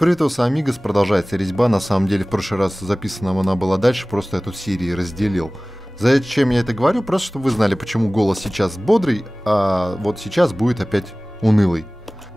Привет, Амигос, продолжается резьба. На самом деле, в прошлый раз записана она была дальше, просто я тут серии разделил. Зачем я это говорю? Просто, чтобы вы знали, почему голос сейчас бодрый, а вот сейчас будет опять унылый.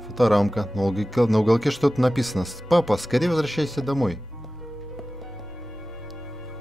Фоторамка. На на уголке что-то написано. Папа, скорее возвращайся домой.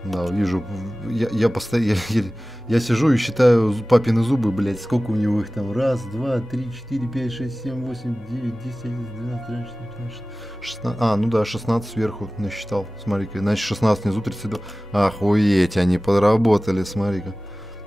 Да, вижу. Я, я постоянно. Я, я сижу и считаю папины зубы, блядь. Сколько у него их там? Раз, два, три, четыре, пять, шесть, семь, восемь, девять, десять, одиннадцать, двенадцать, тринадцать, четырнадцать, шестнадцать. А, ну да, 16 сверху насчитал. Смотри-ка. Значит, 16 внизу, 32. Охуеть, они подработали, смотри-ка.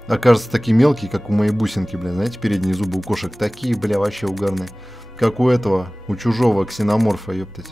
Окажется, такие мелкие, как у моей бусинки, бля. Знаете, передние зубы у кошек такие, бля, вообще угарные. Как у этого, у чужого ксеноморфа, ёптать.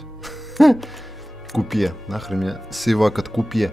Купе. Нахрен меня сивак от купе.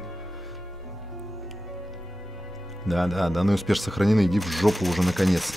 Да, да, данные успешно сохранены, иди в жопу уже наконец.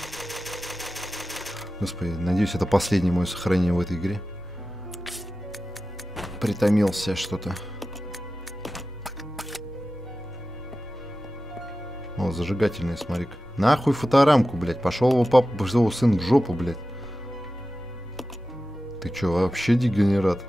Господи, надеюсь, это последнее мое сохранение в этой игре. Притомился что-то. О, зажигательный, смотри -ка. Нахуй фоторамку, блядь. Пошел его папа, пошел его сын в жопу, блядь. Ты чё, вообще дегенерат?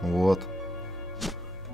Вот.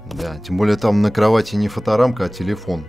Да, тем более там на кровати не фоторамка, а телефон.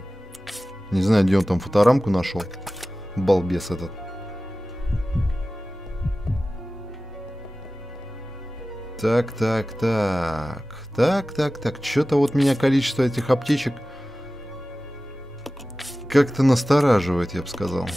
Не знаю, где он там фоторамку нашел. Балбес этот. Так, так, так. Так, так, так. Что-то вот меня количество этих аптечек как-то настораживает, я бы сказал.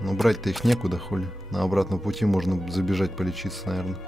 Но брать-то их некуда, хули. На обратном пути можно забежать полечиться, наверное.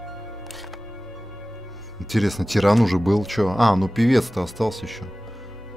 Интересно, тиран уже был, что? А, ну певец-то остался еще.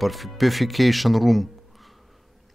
Purification Room.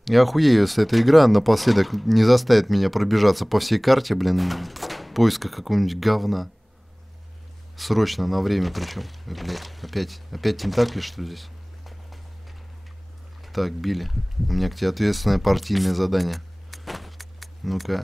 Я охуею, если эта игра напоследок не заставит меня пробежаться по всей карте, блин, в поисках какого-нибудь говна. Срочно, на время причем. Ой, блядь, опять, опять тентакли, что здесь? Так, Билли, у меня к тебе ответственное партийное задание. Ну-ка,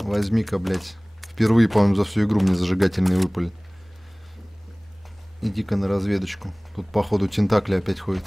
возьми-ка, блядь. Впервые, по-моему, за всю игру мне зажигательный выпали. Иди-ка на разведочку. Тут, походу, тентакли опять ходят.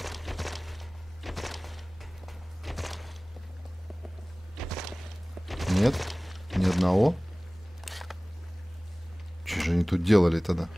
Нет? Ни одного? Что же они тут делали тогда?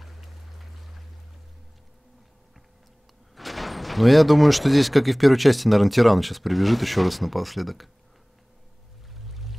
Ну, я думаю, что здесь, как и в первой части, наверное, тиран сейчас прибежит еще раз напоследок.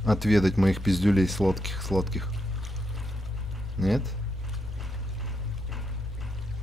Отведать моих пиздюлей сладких-сладких. Нет?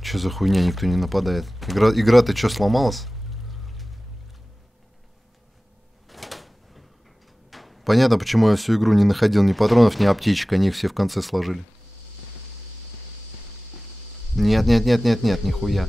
Что за хуйня, никто не нападает? Игра-то игра что, сломалась? Понятно, почему я всю игру не находил ни патронов, ни аптечек, они их все в конце сложили. Нет, нет, нет, нет, нет, нихуя.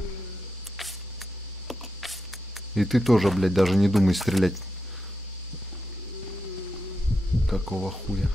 И ты тоже, блядь, даже не думай стрелять. Какого хуя?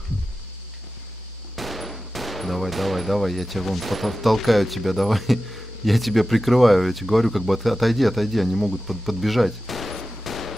Давай, давай, давай, я тебя вон толкаю тебя, давай. Я тебя прикрываю, я тебе говорю, как бы отойди, отойди, они могут под, подбежать.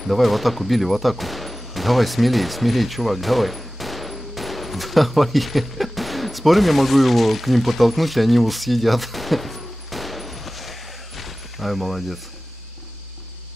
Давай в атаку, били, в атаку. Давай, смелей, смелей, чувак, давай. Давай. Спорим, я могу его к ним подтолкнуть, и они его съедят. Ай, молодец.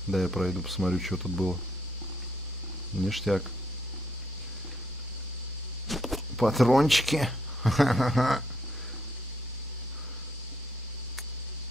Да, я пройду, посмотрю, что тут было. Ништяк. Патрончики.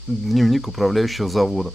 Дневник управляющего завода.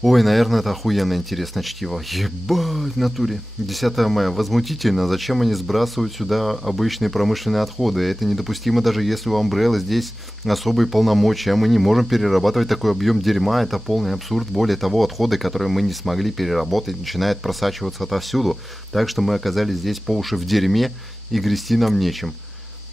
Ой, наверное, это охуенно интересное чтиво. Ебать, натуре. 10 мая. Возмутительно, зачем они сбрасывают сюда обычные промышленные отходы? Это недопустимо, даже если у Umbrella здесь особые полномочия. Мы не можем перерабатывать такой объем дерьма. Это полный абсурд. Более того, отходы, которые мы не смогли переработать, начинают просачиваться отовсюду. Так что мы оказались здесь по уши в дерьме и грести нам нечем.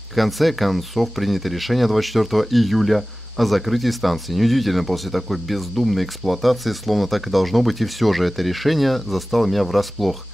В конце концов, принято решение 24 июля о закрытии станции. Неудивительно после такой бездумной эксплуатации, словно так и должно быть, и все же это решение застало меня врасплох.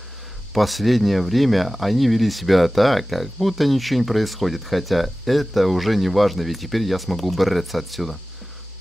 Последнее время они вели себя так, как будто ничего не происходит, хотя это уже не важно, ведь теперь я смогу браться отсюда.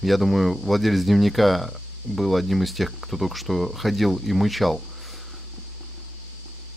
Я думаю, владелец дневника был одним из тех, кто только что ходил и мычал.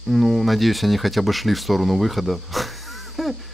Ну, надеюсь, они хотя бы шли в сторону выхода.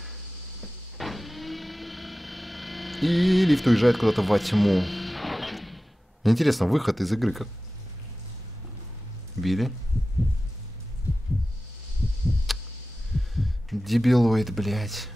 И лифт уезжает куда-то во тьму. Интересно, выход из игры как? Били. Дебилоид, блядь.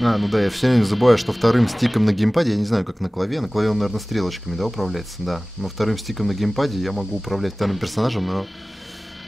А, ну да, я все время забываю, что вторым стиком на геймпаде, я не знаю, как на клаве, на клаве он, наверное, стрелочками, да, управляется, да. Но вторым стиком на геймпаде я могу управлять вторым персонажем, но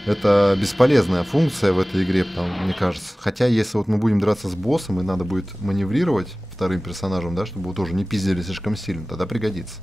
это бесполезная функция в этой игре, потому, мне кажется. Хотя, если вот мы будем драться с боссом, и надо будет маневрировать вторым персонажем, да, чтобы его тоже не пиздили слишком сильно, тогда пригодится.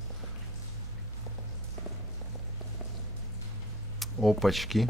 Опачки.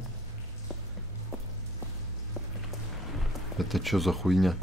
Это что за хуйня?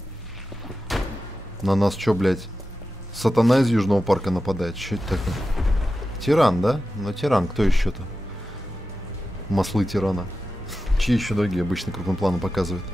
На нас что, блядь? Сатана из Южного парка нападает. Что это такое? Тиран, да? Ну, тиран, кто еще-то? Маслы тирана. Чьи еще другие обычно крупным планом показывают?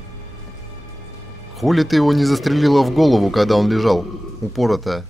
Хули ты его не застрелила в голову, когда он лежал? Упоротая.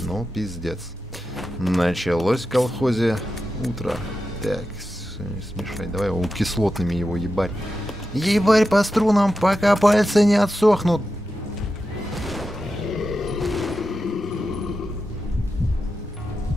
Ну, пиздец. Началось в колхозе утро. Так, смешай. Давай его кислотными его ебать. Ебарь по струнам, пока пальцы не отсохнут.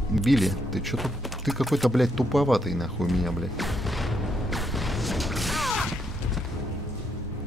Билли, ты что тут? Ты какой-то, блядь, туповатый, нахуй, меня, блядь.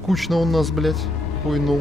Кучно он нас, блядь, хуйнул.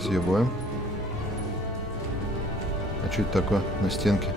Съебаем. А что это такое на стенке?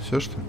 Все что?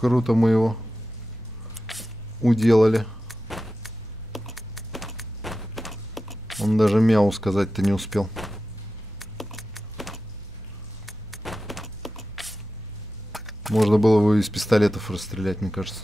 Круто мы его уделали. Он даже мяу сказать-то не успел. Можно было его из пистолетов расстрелять, мне кажется.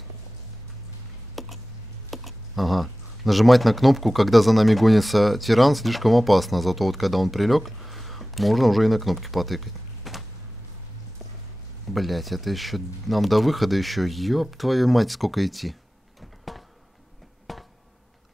Ага. Нажимать на кнопку, когда за нами гонится тиран, слишком опасно. Зато вот когда он прилег, можно уже и на кнопки потыкать. Блять, это еще... Нам до выхода еще, ёб твою мать, сколько идти.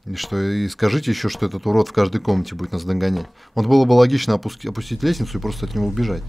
И что, и скажите еще, что этот урод в каждой комнате будет нас догонять. Вот было бы логично опусти, опустить лестницу и просто от него убежать.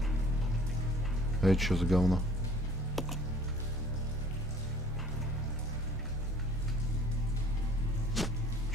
А это что за говно?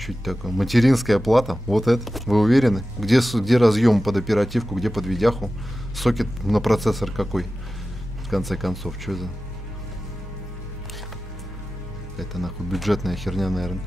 Это такое? Материнская плата? Вот это? Вы уверены? Где, где разъем под оперативку, где под видяху? Сокет на процессор какой? В конце концов, что за... Это нахуй бюджетная херня, наверное.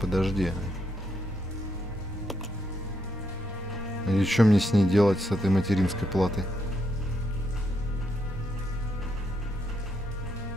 Подожди. И что мне с ней делать, с этой материнской платой?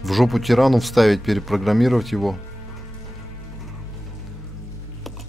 В жопу тирану вставить, перепрограммировать его.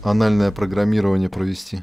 Анальное программирование провести.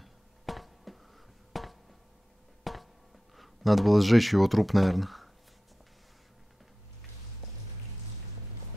Надо было сжечь его труп, наверное.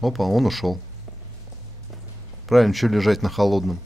Опа, он ушел. Правильно, что лежать на холодном.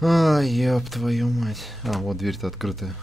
А, ёб твою мать. А, вот дверь-то открытая.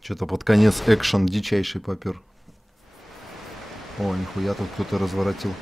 Что-то под конец экшен дичайший попер. О, нихуя тут кто-то разворотил.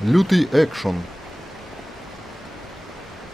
Лютый экшен.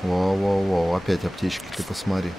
Воу-воу-воу, опять аптечки, ты посмотри.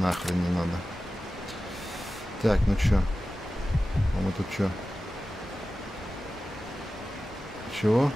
Нахрен не надо. Так, ну чё? А мы тут чё? Чего?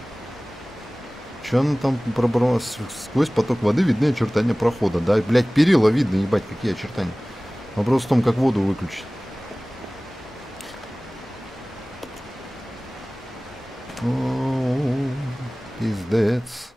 Чё он там пробралась? Сквозь поток воды видны очертания прохода. Да, блядь, перила видно, ебать, какие очертания. Вопрос в том, как воду выключить. Пиздец.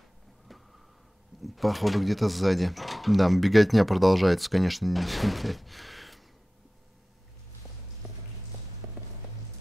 Походу где-то сзади. Да, беготня продолжается, конечно.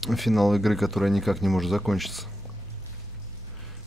Финал игры, которая никак не может закончиться.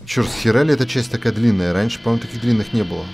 Черт, с хера ли эта часть такая длинная? Раньше, по-моему, таких длинных не было.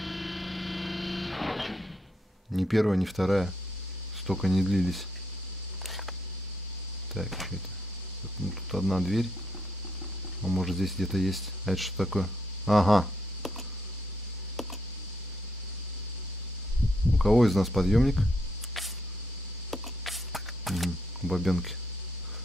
Ни первая, ни вторая. Столько не длились. Так, что это? Тут одна дверь. А может здесь где-то есть? А это что такое? Ага, кого из нас подъемник? Угу, бабенки.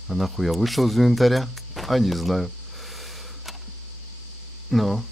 А нахуй я вышел из инвентаря? А не знаю. Но.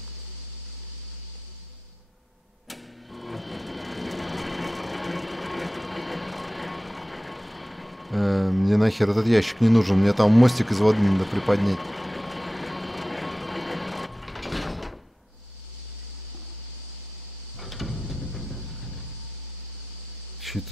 Э, мне нахер этот ящик не нужен. Мне там мостик из воды надо приподнять.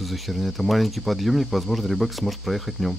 Что за херня? Это маленький подъемник, возможно, Ребекка сможет проехать днем.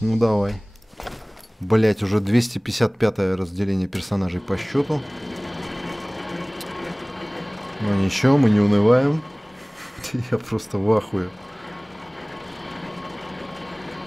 Ну давай. Блять, уже 255 разделение персонажей по счету. Но ничего, мы не унываем. Я просто в ахуе.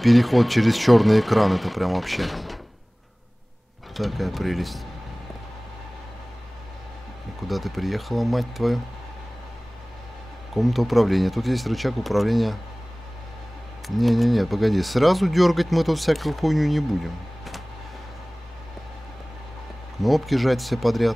Переход через черный экран, это прям вообще такая прелесть. И куда ты приехала, мать твою? Комната управления. Тут есть рычаг управления. Не-не-не, погоди. Сразу дергать мы тут всякую хуйню не будем. Кнопки жать все подряд.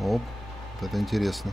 Оп. Вот это интересно.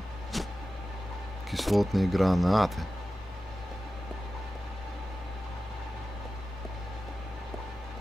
Кислотные гранаты.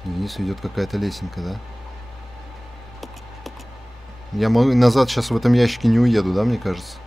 Вниз идет какая-то лесенка, да? Я могу назад сейчас в этом ящике не уеду, да, мне кажется?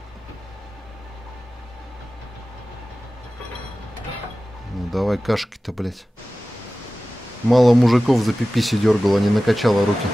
давай кашки-то, блядь. Мало мужиков за пиписи дергала, не накачала руки.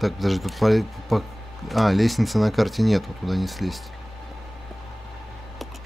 Так, подожди, тут по, по... А, лестницы на карте нету, туда не слезть.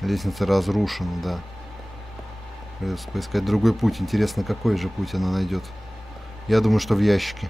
Лестница разрушена, да. Придется поискать другой путь. Интересно, какой же путь она найдет. Я думаю, что в ящике.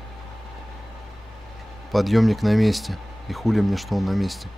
Подъемник на месте. И хули мне, что он на месте.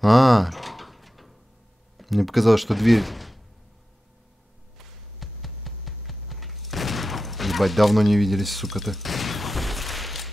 А, мне показалось, что дверь... Ебать, давно не виделись, сука ты.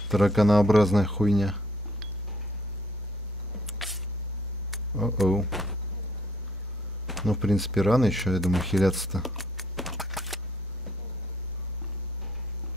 Тараканообразная хуйня. О-оу. Ну, в принципе, рано еще, я думаю, хиляться-то.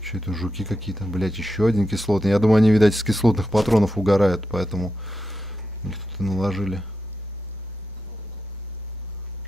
Что это, жуки какие-то? Блять, еще один кислотный. Я думаю, они, видать, из кислотных патронов угорают, поэтому их тут и наложили.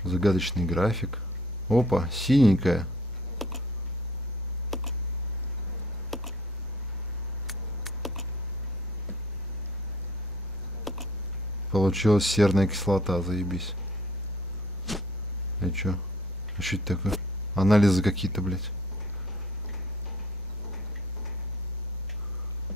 Загадочный график. Опа, синенькая. Получилась серная кислота, заебись. А чё? А что это такое? Анализы какие-то, блядь.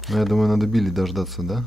Ну, я думаю, надо Билли дождаться, да?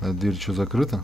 А дверь что, закрыта?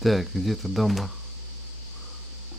Так, где-то дамба.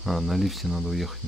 А, на лифте надо уехать.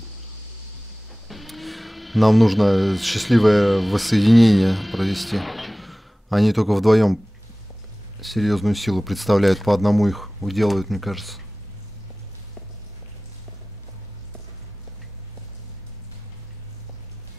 Нам нужно счастливое воссоединение провести. Они только вдвоем серьезную силу представляют. По одному их уделают, мне кажется.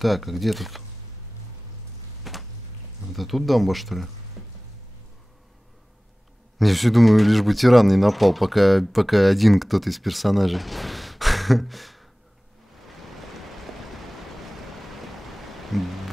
Так, а где тут? Это тут дамба, что ли? Я все думаю, лишь бы тиран не напал, пока, пока один кто-то из персонажей.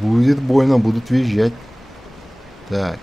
Будет больно, будут визжать. Так.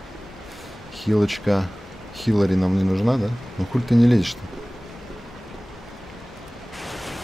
Хилочка. Хиллари нам не нужна, да? Ну хуй ты не лезешь-то?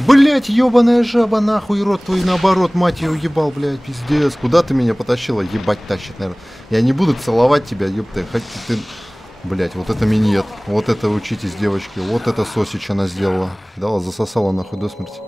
Блять, ебаная жаба, нахуй, рот твой наоборот, мать ее ебал, блядь, пиздец. Куда ты меня потащила? Ебать тащит, наверное. Я не буду целовать тебя, ебты. Хоть ты... Блять, вот это минет. Вот это учитесь, девочки. Вот это сосич она сделала. Дала, засосала нахуй до смерти.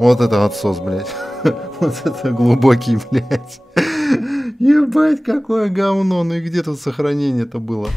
Вот это отсос, блядь. Вот это глубокий, блядь. Ебать, какое говно. Ну и где тут сохранение-то было?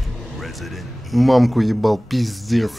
Мамку ебал, пиздец.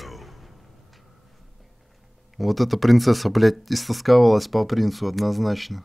Вот эта принцесса, блядь, истосковалась по принцу однозначно.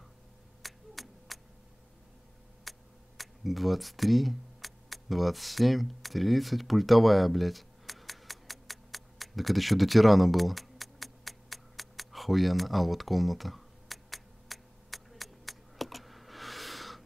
23. 27, 30. Пультовая, блядь. Так это еще до тирана было. Хуяно. А, вот комната.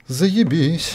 Заебись.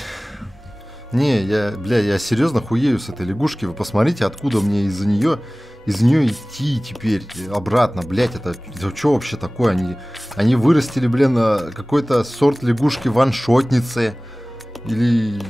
Не, я, бля, я серьезно хуею с этой лягушки. Вы посмотрите, откуда мне из-за нее, из нее идти теперь обратно, блять, это, это что вообще такое? Они, они вырастили, блин, какой-то сорт лягушки ваншотницы. Или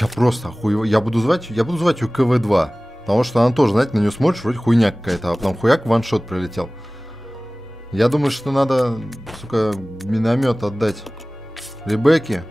я просто охуеваю. Я буду звать, я буду звать ее КВ-2. Потому что она тоже, знаете, на нее смотришь, вроде хуйня какая-то, а потом хуяк ваншот прилетел. Я думаю, что надо, сука, миномет отдать Ребекке.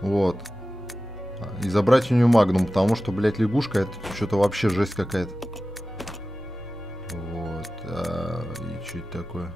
Вот. И забрать у нее магнум, потому что, блядь, лягушка это что-то вообще жесть какая-то. Вот. А, и что это такое?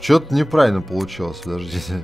Что-то неправильно получилось, подождите.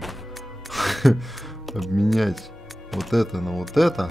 Обменять вот это на вот это.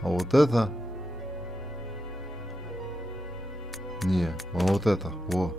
А вот это... Не, а вот это, во.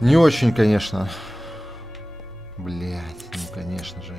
Не очень, конечно. Блять, ну конечно же.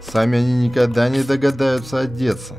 Сами они никогда не догадаются одеться.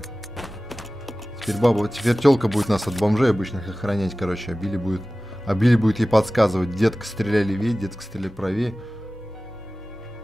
Теперь баба, теперь телка будет нас от бомжей обычных охранять, короче, а Билли будет... А Билли будет ей подсказывать, детка стреляй левее, детка стреляй правее.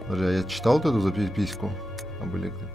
Подожди, а я читал вот эту записку об электрике?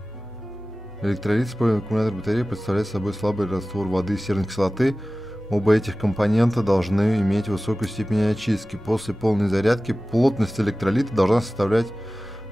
Электролит с аккумулятор батареи представляет собой слабый раствор воды и серной кислоты. Оба этих компонента должны иметь высокую степень очистки. После полной зарядки плотность электролита должна составлять...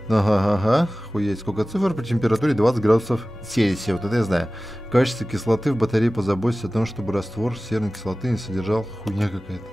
Ага, ага, хуеть, сколько цифр при температуре 20 градусов Цельсия, вот это я знаю. Качество кислоты в батарее позаботься о том, чтобы раствор серной кислоты не содержал хуйня какая-то.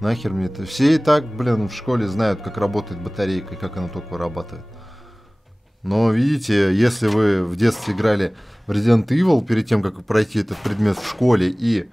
Нахер мне это? Все и так, блин, в школе знают, как работает батарейка и как она только вырабатывает. Но видите, если вы в детстве играли в Resident Evil перед тем, как пройти этот предмет в школе, и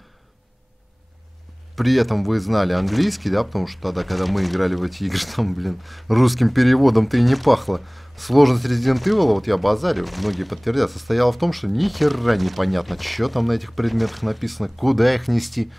при этом вы знали английский, да, потому что тогда, когда мы играли в эти игры, там, блин, русским переводом-то и не пахло. Сложность Resident Evil, вот я базарю, многие подтвердят, состояла в том, что ни хера непонятно, что там на этих предметах написано, куда их нести.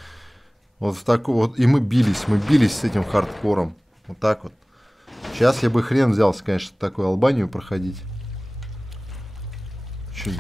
Вот в такой вот, и мы бились, мы бились с этим хардкором. Вот так вот. Сейчас я бы хрен взялся, конечно, такую Албанию проходить. Чё,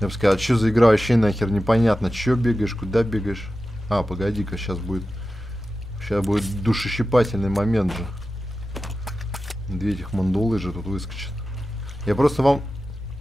я бы сказал, что за игра вообще нахер непонятно. Че бегаешь, куда бегаешь? А, погоди-ка, сейчас будет... Сейчас будет душещипательный момент же. Две этих мандулы же тут выскочат. Я просто вам...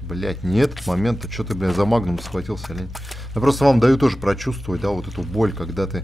Блять, нет момента, что ты, блин, за магнум схватился, лень. Я просто вам даю тоже прочувствовать, да, вот эту боль, когда ты...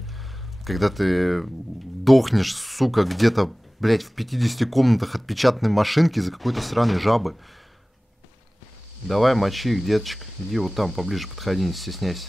Когда ты дохнешь, сука, где-то блядь, в 50 комнатах от печатной машинки за какой-то сраной жабы. Давай, мочи их, деточка. Иди вот там поближе подходи, не стесняйся.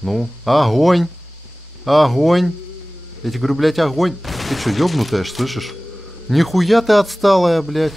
Ну, огонь! Огонь! Я тебе говорю, блядь, огонь! Ты что, ёбнутая, слышишь? Нихуя ты отсталая, блядь!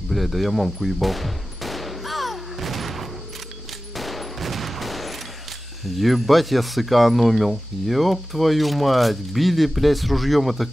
Блядь, да я мамку ебал. Ебать, я сэкономил. Ёб твою мать. Били, блядь, с ружьем это...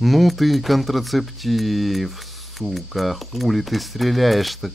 Ну ты контрацептив, сука. Хули ты стреляешь-то?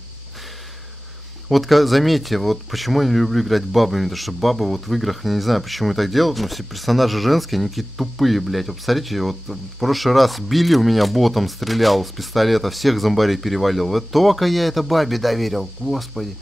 Вот заметьте, вот почему я не люблю играть бабами, потому что бабы вот в играх, я не знаю, почему так делают, но все персонажи женские, они какие-то тупые, блядь. Вот посмотрите, вот в прошлый раз Билли у меня ботом стрелял с пистолета, всех зомбарей перевалил. Вот только я это бабе доверил, господи.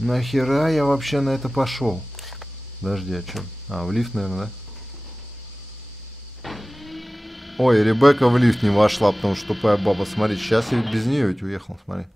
Нахера я вообще на это пошел? Подожди, а что? А, в лифт, наверное, да? Ой, Ребекка в лифт не вошла, потому что тупая баба. Смотри, сейчас я без нее ведь уехал, смотри.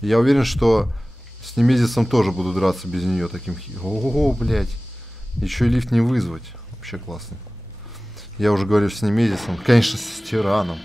Я уверен, что с Немезисом тоже буду драться без нее таким... Ого, блядь. Еще и лифт не вызвать. Вообще классно. Я уже говорю с Немезисом. Конечно, с Тираном.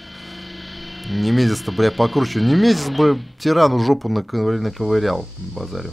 Немезис-то, бля, покруче. Немезис бы тирану жопу наковырял, базарю.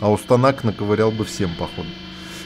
А Устанак наковырял бы всем, походу.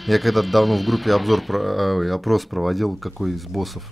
Я когда-то давно в группе обзор, про, э, опрос проводил, какой из боссов.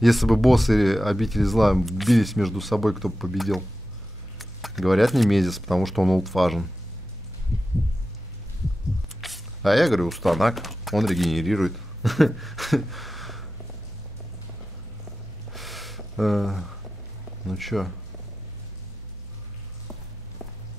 Если бы боссы обители зла бились между собой, кто бы победил. Говорят Немезис, потому что он олдфажен. А я говорю, Устанак, он регенерирует. Э, ну чё?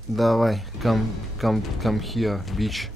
Давай, come, come, come here, bitch.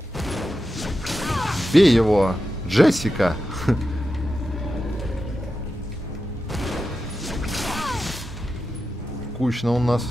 Бей его, Джессика. Кучно у нас.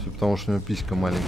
Все потому, что у него писька маленькая.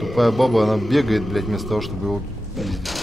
Тупая баба, она бегает, блядь, вместо того, чтобы его пиздить.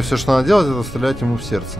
И все, что надо делать, это стрелять ему в сердце.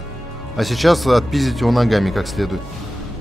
А сейчас отпиздить его ногами как следует.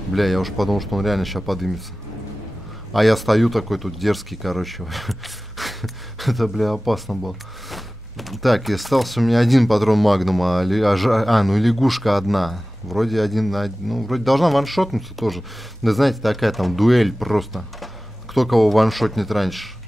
Бля, я уж подумал, что он реально сейчас подымется. А я стою такой тут дерзкий, короче. Это, бля, опасно было. Так, и остался у меня один патрон магнума, а, а, а, ну и лягушка одна. Вроде один на ну, вроде должна ваншотнуться тоже. Да знаете, такая там дуэль просто. Кто кого ваншотнет раньше.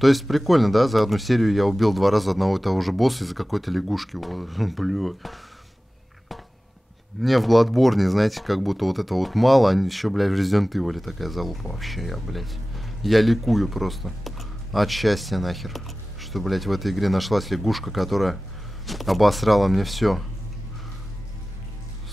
То есть прикольно, да, за одну серию я убил два раза одного и того же босса из-за какой-то лягушки. Бля. Мне в Bloodborne, знаете, как будто вот это вот мало, а еще, блядь, в Resident Evil такая залупа вообще, я, блядь. Я ликую просто. От счастья нахер. Что, блядь, в этой игре нашлась лягушка, которая обосрала мне все.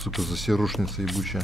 Сука, засерушница ебучая.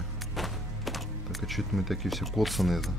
Так, а что это мы такие все коцаны это?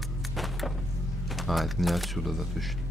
А, это не отсюда, да, точно.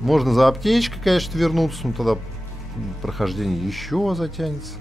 Можно за аптечкой, конечно, вернуться, но тогда прохождение еще затянется.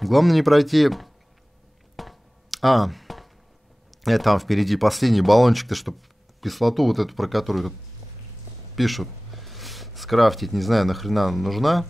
Главное не пройти... А, это там впереди последний баллончик-то, чтобы кислоту вот эту, про которую тут пишут, скрафтить, не знаю, нахрена она нужна.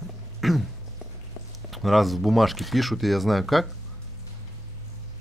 Раз в бумажке пишут, и я знаю как.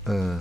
Э.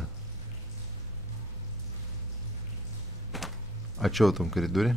А что в этом коридоре?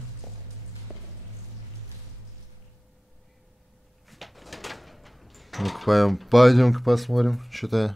Ну-ка, пойдем, пойдем-ка посмотрим. Что-то...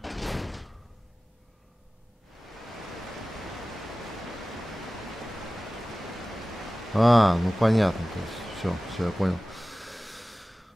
А, ну понятно. То есть, все, все, я понял.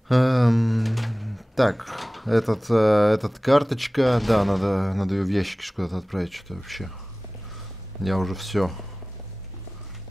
Эм, так, этот, э, этот карточка, да, надо, надо ее в ящике куда-то отправить, что-то вообще. Я уже все.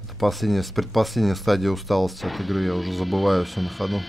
Это последняя, предпоследняя стадия усталости от игры, я уже забываю все на ходу.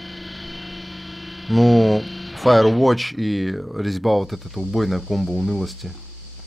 Ну, Firewatch и резьба вот эта убойная комбо унылости.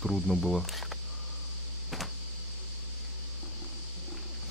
Трудно было.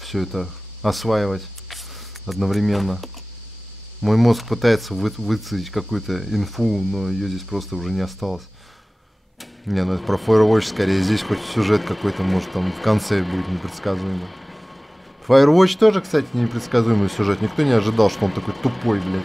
Все это осваивать одновременно. Мой мозг пытается вы, выцедить какую-то инфу, но ее здесь просто уже не осталось. Не, ну это про Firewatch скорее. Здесь хоть сюжет какой-то, может, там в конце будет непредсказуемый. Firewatch тоже, кстати, непредсказуемый сюжет. Никто не ожидал, что он такой тупой, блядь.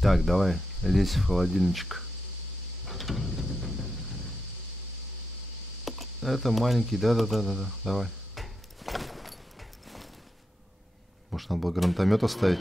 Так, давай, лезь в холодильничек. Это маленький, да-да-да-да-да, давай. Может, надо было гранатомет оставить?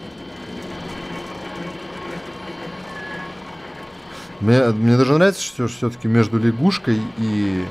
Мне, мне даже нравится, что все-таки между лягушкой и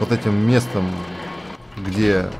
вот этим местом, где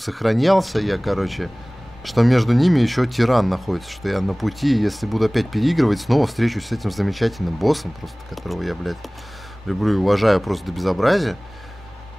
сохранялся я, короче, что между ними еще тиран находится, что я на пути, если буду опять переигрывать, снова встречусь с этим замечательным боссом, просто которого я, блядь, люблю и уважаю просто до безобразия.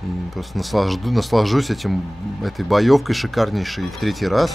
И просто наслажду, наслажусь этим, этой боевкой шикарнейшей в третий раз.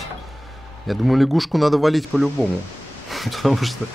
Я думаю, лягушку надо валить по-любому. Потому что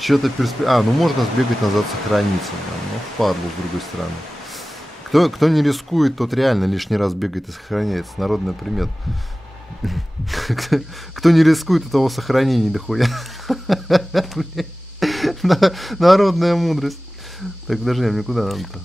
что-то перспектива... А, ну можно сбегать назад сохраниться, да, но впадло с другой стороны. Кто, кто не рискует, тот реально лишний раз бегает и сохраняется. Народная примета. Кто не рискует, у того сохранений дохуя. Народная мудрость. Так, подожди, а мне куда надо-то?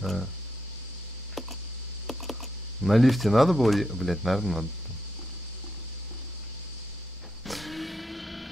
А. На лифте надо было? Блять, наверное, надо.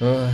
А.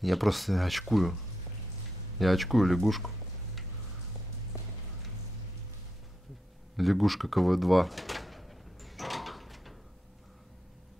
Я просто очкую. Я очкую лягушку. Лягушка КВ-2.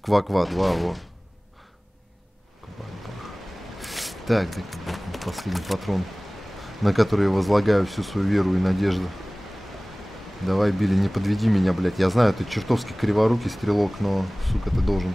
Ква-ква 2, во. Так, так, последний патрон, на который я возлагаю всю свою веру и надежду. Давай, Билли, не подведи меня, блядь. Я знаю, ты чертовски криворукий стрелок, но, сука, ты должен...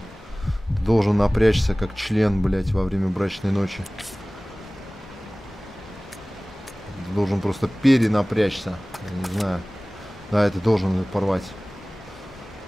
Ты должен напрячься, как член, блядь, во время брачной ночи. Ты должен просто перенапрячься. Я не знаю. Да, это должен порвать.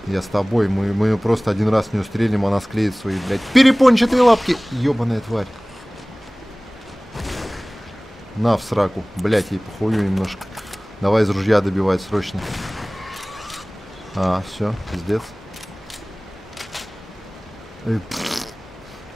Я с тобой. Мы, мы ее просто один раз не устрелим, она склеит свои, блядь, перепончатые лапки. Ёбаная тварь. На, в сраку. Блять, ей похую немножко. Давай из ружья добивать срочно. А, все, пиздец. И,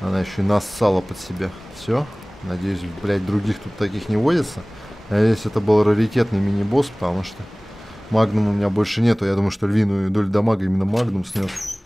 она еще и нассала под себя. Все. Надеюсь, блядь, других тут таких не водится. Надеюсь, это был раритетный мини-босс, потому что магнум у меня больше нету. Я думаю, что львиную долю дамага именно магнум снес.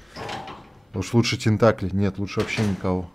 Уж лучше тентакли. Нет, лучше вообще никого.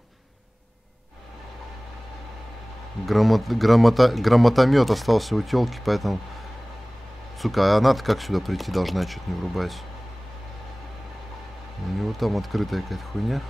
Громот, грамота, грамотомет остался у телки, поэтому... Сука, а она-то как сюда прийти должна, что-то не врубаясь. У него там открытая какая-то хуйня.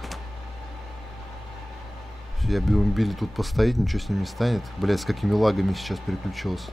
Я бы Билли тут постоит, ничего с ним не станет. Блять, с какими лагами сейчас переключился.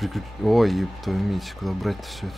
Приключ... Ой, еб твою куда брать-то все это?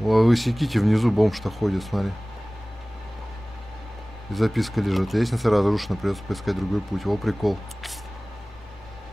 О, вы секите внизу, бомж-то ходит, смотри. И записка лежит. Лестница разрушена, придется поискать другой путь. О, прикол.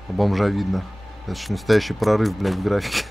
У бомжа видно. Это же настоящий прорыв, блядь, в графике.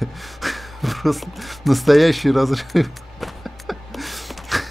Просто настоящий разрыв.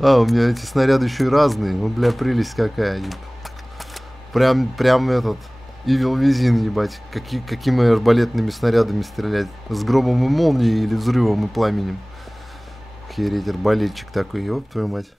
А, у меня эти снаряды еще и разные. Ну, бля, прелесть какая. Прям, прям этот... Ивил Визин, ебать. Какие, какими арбалетными снарядами стрелять? С гробом и молнией или взрывом и пламенем? Хереть, арбалетчик такой, ёб твою мать.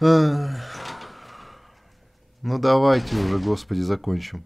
Ну давайте уже, господи, закончим.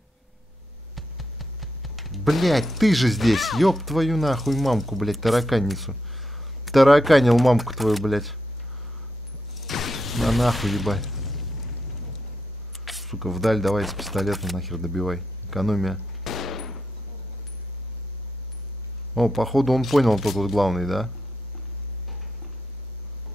Блять, ты же здесь, ёб твою нахуй мамку, блять, тараканницу. Тараканил мамку твою, блять. На нахуй, ебать. Сука, вдаль давай с пистолета нахер добивай. Экономия. О, походу он понял, кто тут главный, да?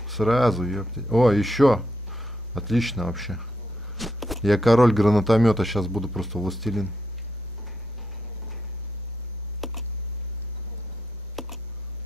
Сразу, ёпти. О, еще. Отлично вообще. Я король гранатомета, сейчас буду просто властелин.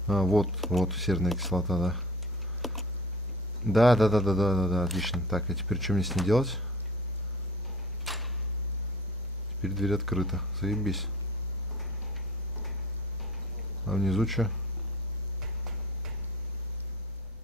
А, вот, вот серная кислота, да. Да, да, да, да, да, да, да, отлично. Так, а теперь что мне с ней делать? Теперь дверь открыта. Заебись. А внизу что?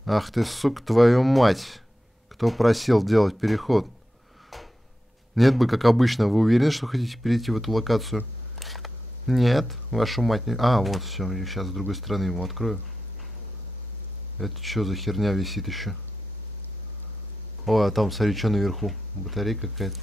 Ах ты, сука, твою мать. Кто просил делать переход? Нет бы, как обычно. Вы уверены, что хотите перейти в эту локацию? Нет, вашу мать не... А, вот, все, я сейчас с другой стороны его открою. Это что за херня висит еще? О, а там, смотри, что наверху. Батарейка какая-то.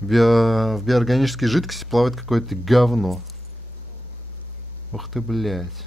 Био... В биоорганической жидкости плавает какое-то говно. Ух ты, блядь.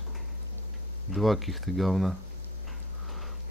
Два каких-то говна.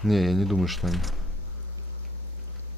Не, я не думаю, что они.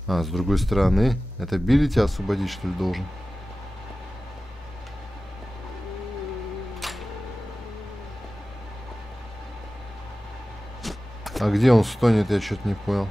А, с другой стороны. Это Билли тебя освободить, что ли, должен? А где он стонет, я что-то не понял.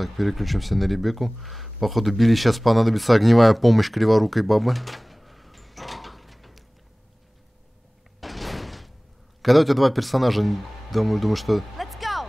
Так, переключимся на Ребеку. Походу, Билли сейчас понадобится огневая помощь криворукой бабы. Когда у тебя два персонажа, думаю, думаю, что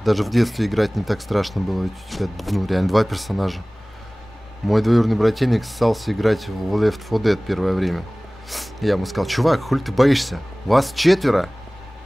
даже в детстве играть не так страшно было. Ведь у тебя, ну, реально два персонажа. Мой двоюродный брательник ссался играть в Left 4 Dead первое время. Я ему сказал, чувак, хуль ты боишься? Вас четверо.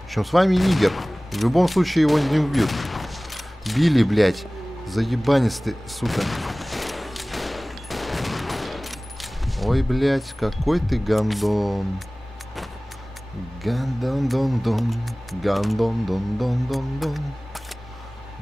Причем с вами нигер. В любом случае его не убьют. Били, блядь. Заебанистый, сука. Ой, блядь, какой ты гандон. Гандон дон дон Гандон дон дон дон дон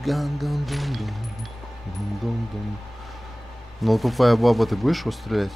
Гандон дон дон дон дон Ну, тупая баба, ты будешь его стрелять?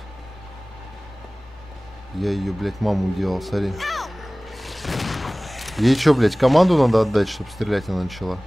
Я ее, блядь, маму делал, смотри. Ей что, блядь, команду надо отдать, чтобы стрелять она начала?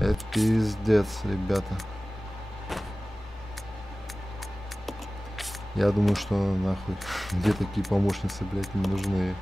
Это пиздец, ребята. Я думаю, что нахуй. Где такие помощницы, блядь, не нужны.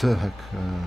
Так. Э,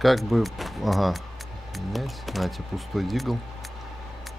как бы... Ага. Менять. На тебе пустой дигл.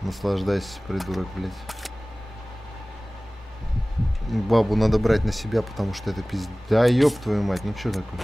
Наслаждайся, придурок, блядь. Бабу надо брать на себя, потому что это пиздец. Да ёб твою мать, ну что такое?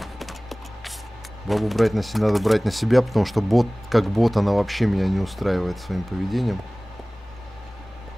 Бабу брать на себя, надо брать на себя, потому что бот, как бот, она вообще меня не устраивает своим поведением.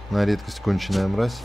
На редкость конченая мразь.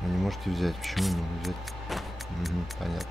Вы не можете взять. Почему не могу взять? Угу, понятно.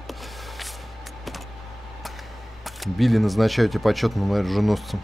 Билли назначаете почетным оруженосцем.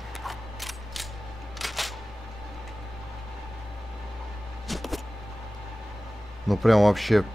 Ну прям вообще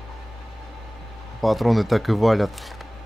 патроны так и валят.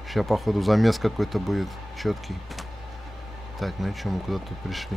Сейчас походу замес какой-то будет четкий. Так, ну и что, мы куда тут пришли?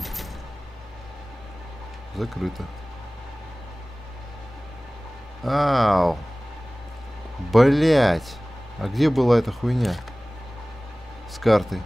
Закрыто. Ау. Блять. А где была эта хуйня? С картой.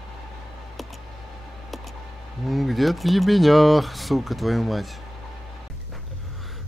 Где-то в ебенях, сука, твою мать.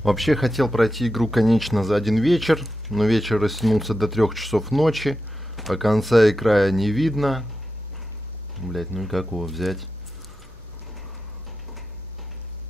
Вообще хотел пройти игру, конечно, за один вечер, но вечер растянулся до трех часов ночи, а конца и края не видно. Блять, ну и как его взять?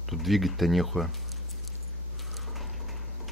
Тут двигать-то нехуя.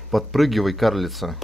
Подпрыгивай, карлица.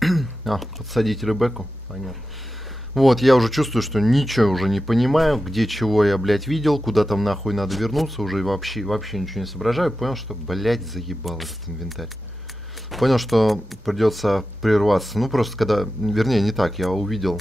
а, подсадить Ребекку. Понятно. Вот, я уже чувствую, что ничего уже не понимаю, где чего я, блядь, видел, куда там нахуй надо вернуться, уже вообще, вообще ничего не соображаю. Понял, что, блядь, заебал этот инвентарь. Понял, что придется прерваться. Ну, просто когда, вернее, не так, я увидел,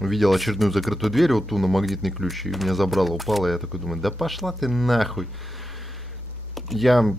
увидел очередную закрытую дверь, вот ту на магнитный ключ, и меня забрало, упало, и я такой думаю, да пошла ты нахуй. Я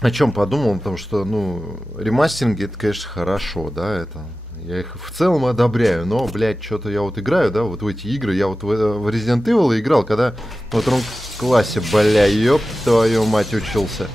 о чем подумал, потому что, ну, ремастеринги, это, конечно, хорошо, да, это я их в целом одобряю, но, блядь, что-то я вот играю, да, вот в эти игры. Я вот в, в Resident Evil играл, когда вот в классе, бля, ёб твою мать, учился.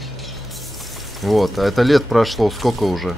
Вот, а это лет прошло, сколько уже?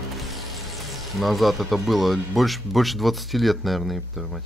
Назад это было, больше, больше 20 лет, наверное, ёб твою мать.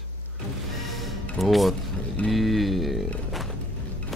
Вот, и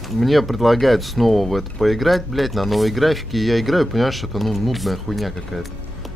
мне предлагают снова в это поиграть, блядь, на новой графике. Я играю, понимаешь, что это, ну, нудная хуйня какая-то.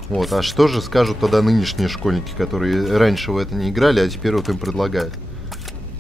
Вот, а что же скажут тогда нынешние школьники, которые раньше в это не играли, а теперь вот им предлагают?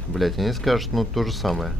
Блять, они скажут, ну, то же самое.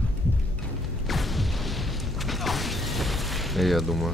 Я думаю.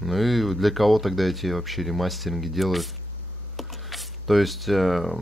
Ну и для кого тогда эти вообще ремастеринги делают? То есть, э,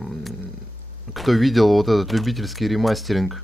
кто видел вот этот любительский ремастеринг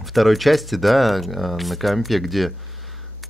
второй части, да, э, на компе, где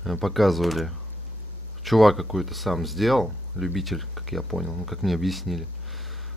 Э, показывали. Чувак какой-то сам сделал, любитель, как я понял, ну как мне объяснили.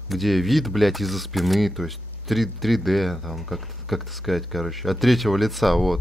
Где вид, блядь, из-за спины, то есть 3, 3D, там, как, как сказать, короче, от третьего лица, вот.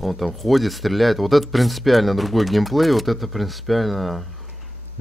Он там ходит, стреляет. Вот это принципиально другой геймплей, вот это принципиально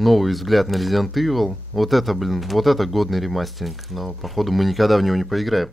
новый взгляд на Resident Evil. Вот это, блин, вот это годный ремастеринг. Но, походу, мы никогда в него не поиграем.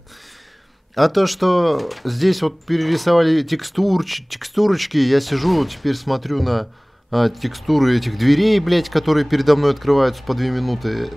А то, что здесь вот перерисовали текстур, текстурочки, я сижу, теперь смотрю на а, текстуры этих дверей, блядь, которые передо мной открываются по две минуты.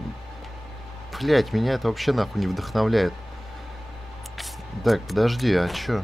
Блять, меня это вообще нахуй не вдохновляет. Так, подожди, а чё?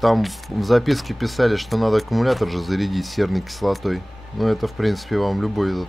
Там в записке писали, что надо аккумулятор же зарядить серной кислотой. Ну, это, в принципе, вам любой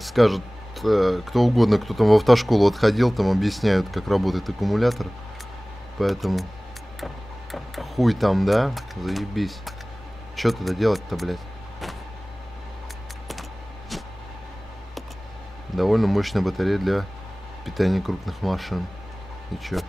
скажет, э, кто угодно, кто там в автошколу отходил, там объясняют, как работает аккумулятор. Поэтому хуй там, да? Заебись. Что тогда делать-то, блядь? Довольно мощная батарея для питания крупных машин. И чё?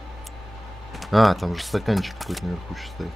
А, там же стаканчик какой-то наверху еще стоит.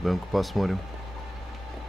Пойдем-ка посмотрим.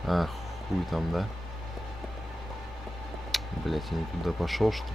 А, хуй там, да? Блять, я не туда пошел, что?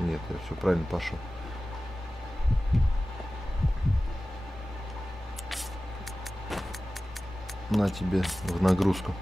Нет, я все правильно пошел. На тебе в нагрузку.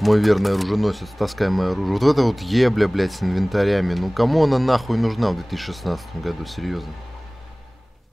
Мой верный оруженосец, таскай мое оружие. Вот это вот ебля, блядь, с инвентарями. Ну кому она нахуй нужна в 2016 году, серьезно?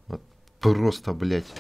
Вот просто, блядь.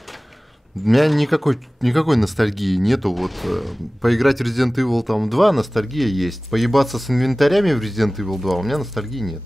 У меня никакой, никакой ностальгии нету. Вот э, поиграть в Resident Evil там 2 ностальгия есть. Поебаться с инвентарями в Resident Evil 2 у меня ностальгии нет.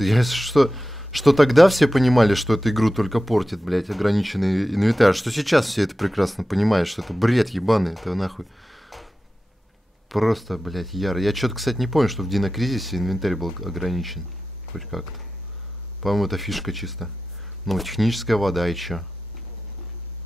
Я что, что тогда все понимали, что эту игру только портит, блядь, ограниченный инвентарь, что сейчас все это прекрасно понимают, что это бред ебаный, это нахуй. Просто, блядь, яро. Я что-то, кстати, не помню, что в Динокризисе инвентарь был ограничен. Хоть как-то. По-моему, это фишка чисто. Ну, техническая вода и чё?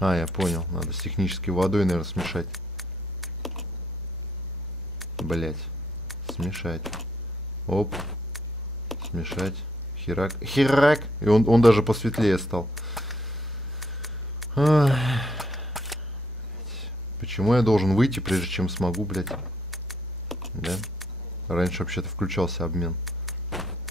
А, я понял. Надо с технической водой, наверное, смешать. Блять. Смешать. Оп. Смешать. Херак. Херак! И он, он даже посветлее стал. Ах. Почему я должен выйти, прежде чем смогу, блядь? Да? Раньше вообще-то включался обмен.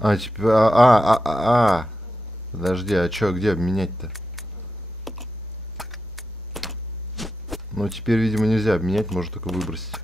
А, теперь... А, а, а, а. Подожди, а чё, где обменять-то? Ну, теперь, видимо, нельзя обменять, можно только выбросить.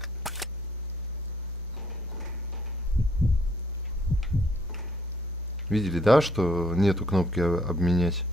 Видели, да, что нету кнопки обменять?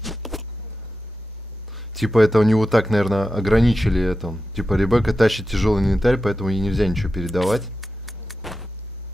Типа это у него так, наверное, ограничили это. Типа Ребекка тащит тяжелый инвентарь, поэтому ей нельзя ничего передавать.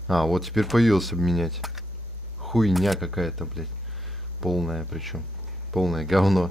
А, вот теперь появился обменять. Хуйня какая-то, блядь. Полная причем. Полное говно.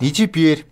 И теперь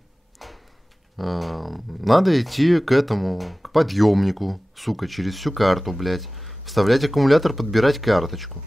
э, надо идти к этому, к подъемнику, сука, через всю карту, блядь. Вставлять аккумулятор, подбирать карточку.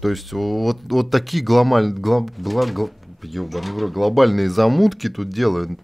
То есть вот, вот такие глобаль, глоб, глоб, глоб, ёбаный, глобальные замутки тут делают.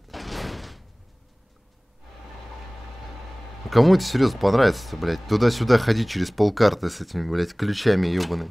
Кому это серьезно понравится, блядь? Туда-сюда ходить через полкарты с этими, блядь, ключами ебаными.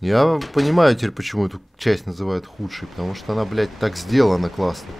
Я понимаю теперь, почему эту часть называют худшей, потому что она, блядь, так сделана классно.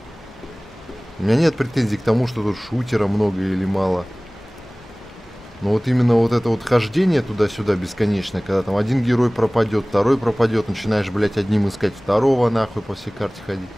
У меня нет претензий к тому, что тут шутера много или мало. Но вот именно вот это вот хождение туда-сюда бесконечное, когда там один герой пропадет, второй пропадет, начинаешь, блядь, одним искать второго, нахуй, по всей карте ходить.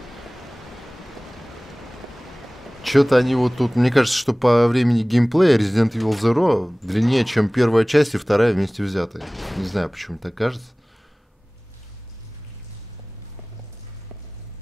Что-то они вот тут, мне кажется, что по времени геймплея Resident Evil Zero длиннее, чем первая часть и вторая вместе взятые. Не знаю, почему так кажется.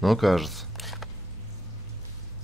Но кажется.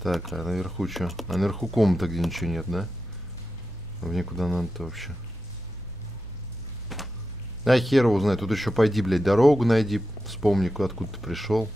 Так, а наверху что? А наверху комната, где ничего нет, да? Мне куда надо-то вообще? Да хер его знает. Тут еще пойди, блядь, дорогу найди. Вспомни, откуда ты пришел.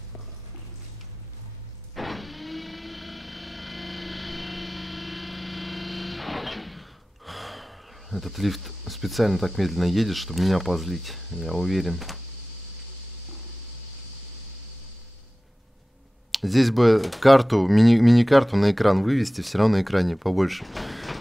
Этот лифт специально так медленно едет, чтобы меня позлить. Я уверен. Здесь бы карту, мини, мини-карту на экран вывести, все равно на экране побольше.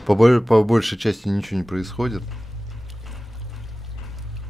По, по большей части ничего не происходит.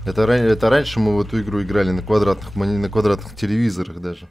Это, это раньше мы в эту игру играли на квадратных, на квадратных телевизорах даже.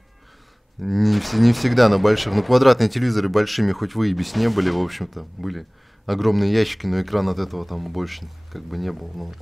Не, не всегда на больших. Но квадратные телевизоры большими хоть вы и без не были, в общем-то, были огромные ящики, но экран от этого там больше как бы не был. Ну,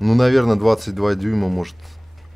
ну наверное, 22 дюйма, может,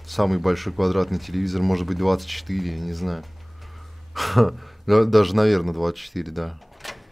самый большой квадратный телевизор, может быть, 24, я не знаю. Даже, наверное, 24, да.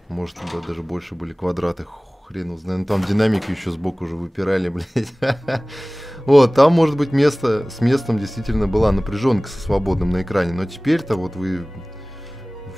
Может, да, даже больше были квадраты, хрен узнает. Ну, там динамики еще сбоку уже выпирали, блядь. Вот, там, может быть, место, с местом действительно была напряженка со свободным на экране. Но теперь-то вот вы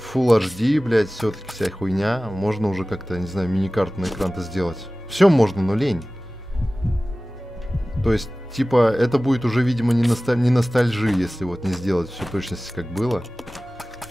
Full HD, блядь, все-таки вся хуйня. Можно уже как-то, не знаю, мини-карту на экран-то сделать. Все можно, но лень. То есть, типа, это будет уже, видимо, не, носталь... не ностальжи, если вот не сделать все точности, как было.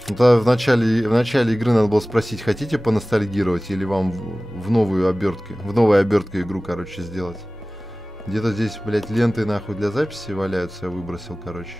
Ну, тогда в начале, в начале игры надо было спросить, хотите поностальгировать или вам в, новую обертке, в новой обертке игру, короче, сделать. Где-то здесь, блядь, ленты нахуй для записи валяются, я выбросил, короче.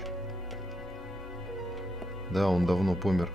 Да, он давно помер.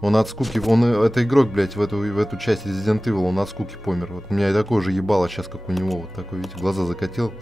Он от скуки, он, это игрок, блядь, в эту, в эту часть Resident Evil, он от скуки помер. Вот у меня и такое же ебало сейчас, как у него, вот такой, видите, глаза закатил.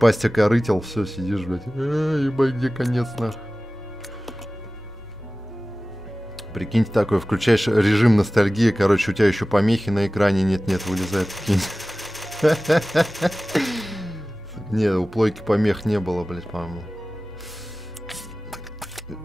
Пастя корытил, все, сидишь, блядь, э, ебать, где конец, нах. Прикиньте такое, включаешь режим ностальгии, короче, у тебя еще помехи на экране нет-нет, вылезает, Не, у плойки помех не было, блядь, по-моему.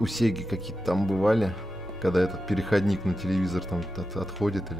У Сеги какие-то там бывали когда этот переходник на телевизор там от, отходит или...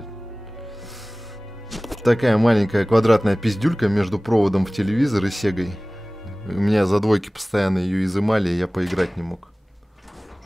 Такая маленькая квадратная пиздюлька между проводом в телевизор и сегой. У меня за двойки постоянно ее изымали, и я поиграть не мог.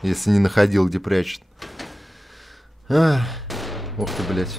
Если не находил, где прячет. Ох ты, блядь.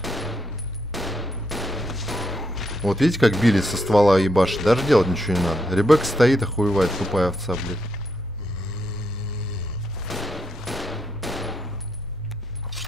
Вот видите, как били со ствола ебашит? Даже делать ничего не надо. Ребекка стоит, охуевает, тупая овца, блядь.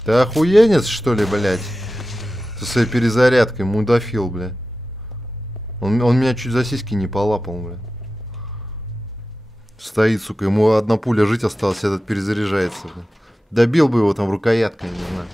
Ты охуенец, что ли, блядь? Со своей перезарядкой, мудофил, блядь. Он, он меня чуть за сиськи не полапал, блядь. Стоит, сука, ему одна пуля жить осталась, этот перезаряжается, блядь. Добил бы его там рукояткой, не знаю.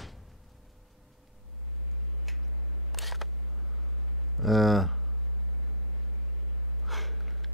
А.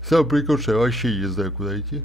Сам прикол, что я вообще не знаю, куда идти.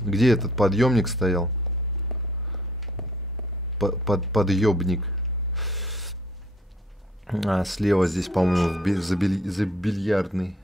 Где этот подъемник стоял? Под, под, подъебник. А, слева здесь, по-моему, за, биль, за бильярдный.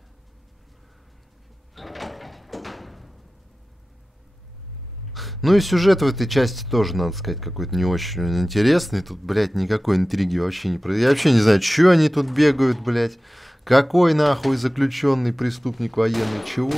Ну и сюжет в этой части тоже, надо сказать, какой-то не очень интересный. Тут, блядь, никакой интриги вообще не происходит. Я вообще не знаю, что они тут бегают, блядь. Какой нахуй заключенный преступник военный? Чего?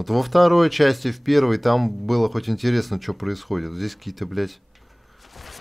Вот во второй части, в первой, там было хоть интересно, что происходит. Здесь какие-то, блядь...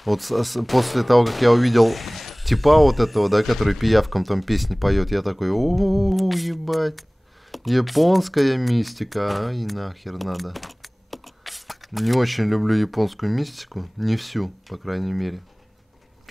Вот с, с, после того, как я увидел типа вот этого, да, который пиявкам там песни поет, я такой, у ебать. Японская мистика, ай нахер надо. Не очень люблю японскую мистику, не всю, по крайней мере.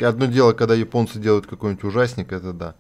Одно дело, когда японцы делают какой-нибудь ужасник, это да.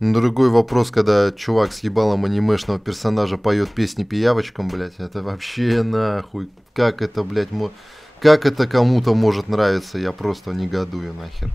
Но другой вопрос, когда чувак с ебалом анимешного персонажа поет песни пиявочкам, блядь, это вообще нахуй. Как это, блядь, мо... Как это кому-то может нравиться, я просто негодую нахер.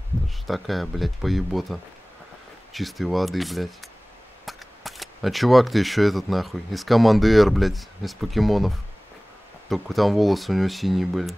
Такая, блядь, поебота. Чистой воды, блядь. А чувак-то еще этот нахуй. Из команды R, блядь, из покемонов. Только там волосы у него синие были.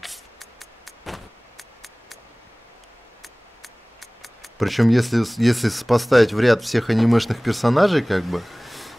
Причем, если, если поставить в ряд всех анимешных персонажей, как бы,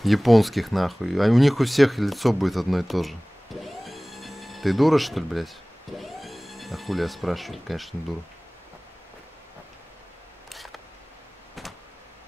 японских нахуй, а у них у всех лицо будет одно и то же. Ты дура, что ли, блядь? А хули я спрашиваю, конечно, дуру.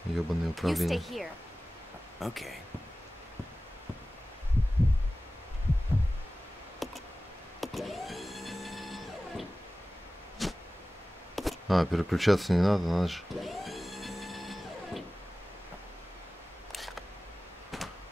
Ёбаное управление. Okay. А, переключаться не надо, надо же.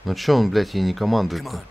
Ну чё он, блядь, ей не командует-то?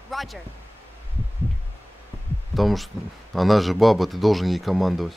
Потому что она же баба, ты должен ей командовать.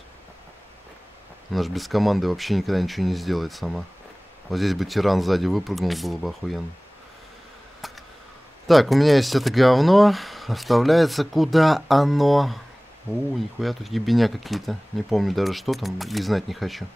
Она же без команды вообще никогда ничего не сделает сама. Вот здесь бы тиран сзади выпрыгнул, было бы охуенно. Так, у меня есть это говно. Оставляется куда оно? У, нихуя тут ебеня какие-то. Не помню даже что там и знать не хочу.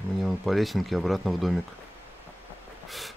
Мне он по лесенке обратно в домик.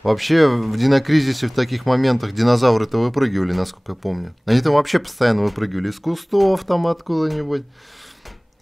Вообще, в Динокризисе в таких моментах динозавры-то выпрыгивали, насколько я помню. Они там вообще постоянно выпрыгивали из кустов, там откуда-нибудь.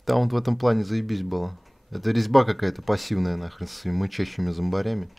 Там вот в этом плане заебись было. Это резьба какая-то пассивная, нахрен, с своими мычащими зомбарями.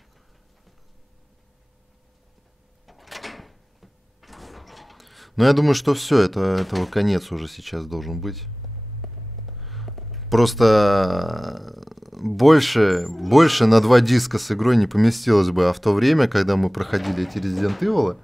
Но я думаю, что все, это, этого конец уже сейчас должен быть. Просто больше, больше на два диска с игрой не поместилось бы. А в то время, когда мы проходили эти Resident Evil,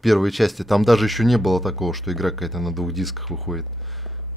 первые части, там даже еще не было такого, что игра какая-то на двух дисках выходит.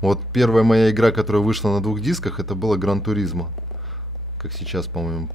Вот первая моя игра, которая вышла на двух дисках, это была Гран Туризма. Как сейчас, по-моему,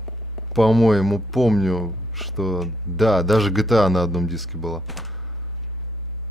по-моему, помню, что да, даже GTA на одном диске была.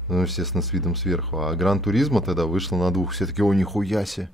Ну, естественно, с видом сверху. А Гран Туризма тогда вышла на двух. Все таки о, нихуя себе.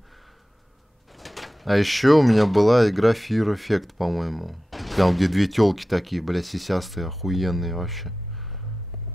А еще у меня была игра Fear Effect, по-моему. Там, где две телки такие, блядь, сисястые, охуенные вообще.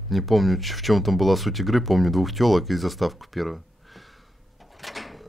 Не помню, в чем там была суть игры, помню двух телок и заставку первую.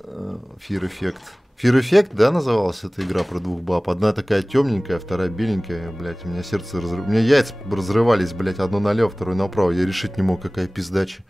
Э, Fear Effect. Fear Effect, да, называлась эта игра про двух баб? Одна такая темненькая, вторая беленькая, блядь, у меня сердце разрывалось. У меня яйца разрывались, блядь, одно налево, второе направо. Я решить не мог, какая пиздача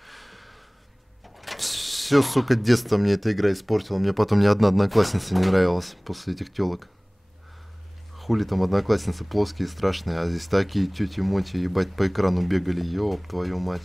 все, сука, детство мне эта игра испортила. Мне потом ни одна одноклассница не нравилась после этих телок. Хули там одноклассницы плоские, страшные, а здесь такие тети Моти, ебать, по экрану бегали, ёб твою мать.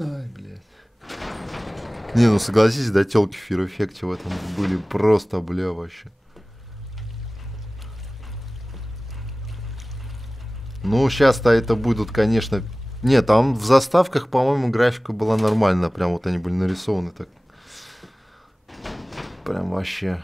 Ай, блядь. Не, ну согласись, да, телки в Fear в этом были просто, бля, вообще. Ну, сейчас-то это будут, конечно, нет, там в заставках, по-моему, графика была нормальная. Прям вот они были нарисованы так. Прям вообще.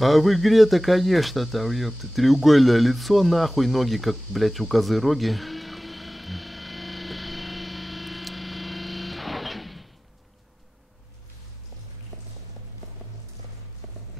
А в игре-то, конечно, там, ёпта, треугольное лицо, нахуй, ноги, как, блядь, у козы-роги.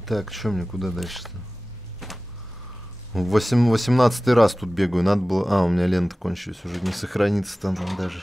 Так, что мне, куда дальше-то? 18 раз тут бегаю, надо было... А, у меня лента кончилась, уже не сохранится там, там даже.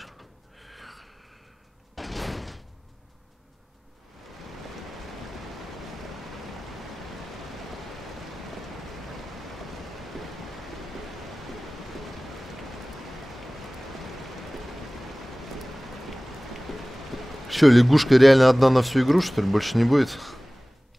Че, лягушка реально одна на всю игру, что ли? Больше не будет?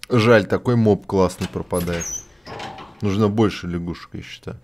Жаль, такой моб классный пропадает. Нужно больше лягушек, я считаю.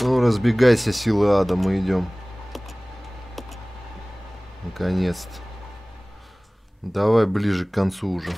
Ну, разбегайся, силы ада, мы идем. Наконец-то. Давай ближе к концу уже.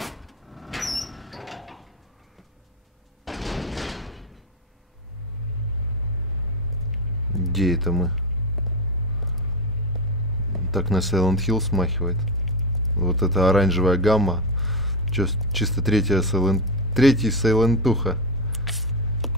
Где это мы? Так на Silent Hill смахивает. Вот это оранжевая гамма. Чё, чисто третья Silent... Третий Сайлентуха.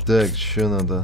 Так, что надо?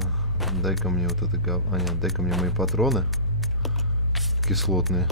Дай-ка мне вот это гав... А, нет, дай-ка мне мои патроны. Кислотные.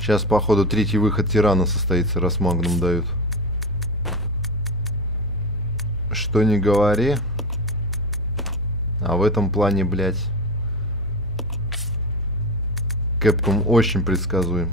Сейчас, походу, третий выход тирана состоится, раз магнум дают. Что не говори. А в этом плане, блядь... Кэпком очень предсказуем.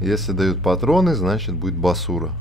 Если дают патроны, значит будет басура.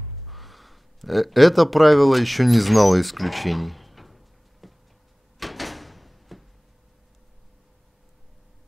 Э, это правило еще не знало исключений.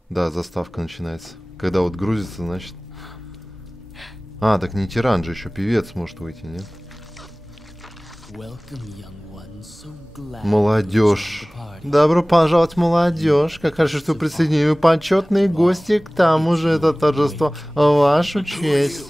Да, заставка начинается. Когда вот грузится, значит... А, так не тиран же, еще певец может выйти, нет? Молодежь. Добро пожаловать, молодежь. Как хорошо, что присоединили почетные гости к тому же это торжество. Вашу честь.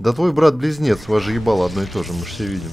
Да твой брат-близнец, вас же ебало одно и то же, мы же все видим.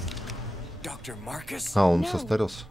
А, он состарился.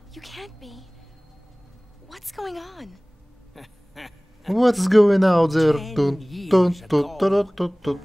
What's going out there? Тун, тун, тун, тун, тун, тун.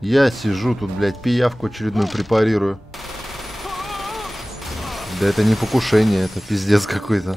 Я сижу тут, блядь, пиявку очередную препарирую. Да это не покушение, это пиздец какой-то.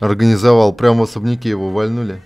Организовал, прямо в особняке его вальнули.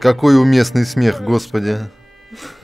Какой уместный смех, господи.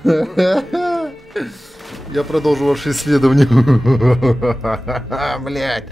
Я продолжу ваше исследование. Блять.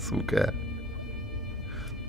Сука.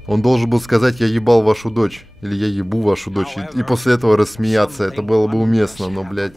Он должен был сказать, я ебал вашу дочь. Или я ебу вашу дочь. И, после этого рассмеяться. Это было бы уместно, но, блядь.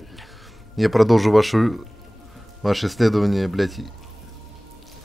Я продолжу вашу... Ваше исследование, блядь.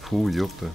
Фу, ёпта.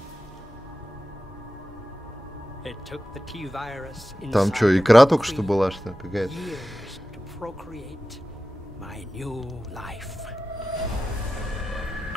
Там что, икра только что была, что какая-то?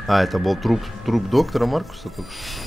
А, это был труп, труп доктора Маркуса только что?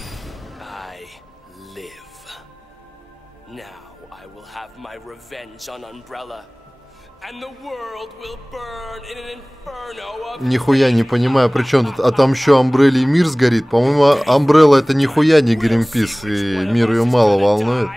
Нихуя не понимаю, при чем тут, а там еще Амбрелли и мир сгорит. По-моему, Амбрелла это нихуя не Гринпис, и мир ее мало волнует.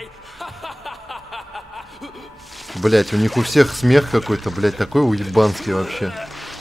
Блять, у них у всех смех какой-то, блять, такой уебанский вообще.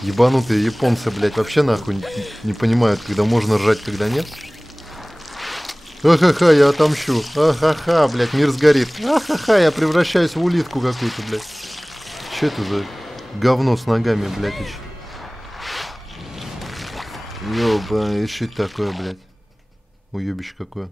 Ебанутые японцы, блять, вообще нахуй не, понимают, когда можно ржать, когда нет. Ахаха, я отомщу. Ахаха, блять, мир сгорит. Ахаха, я превращаюсь в улитку какую-то, блять. Че это за говно с ногами, блять, еще? Ёба, и что это такое, блядь? Уебище какое.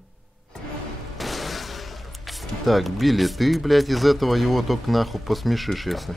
Так, Билли, ты, блядь, из этого его только нахуй посмешишь, если.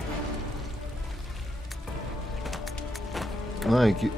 А, эки...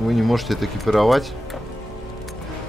Вы не можете это экипировать?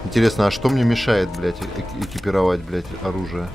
Интересно, а что мне мешает, блядь, экипировать, блядь, оружие?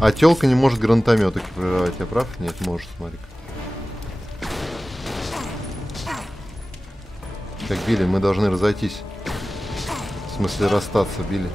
А телка не может гранатомет экипировать, я прав? Нет, может, смотри. -ка. Так, Билли, мы должны разойтись. В смысле расстаться, Билли.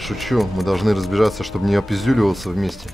Шучу, мы должны разбежаться, чтобы не опиздюливаться вместе.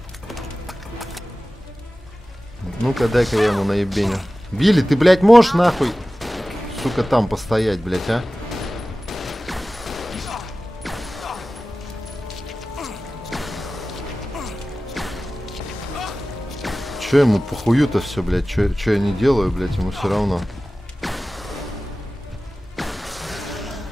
Ну-ка, дай-ка я ему наебеню. Билли, ты, блядь, можешь нахуй? Сука, там постоять, блядь, а? Че ему похую-то все, блядь? Че, че я не делаю, блядь, ему все равно.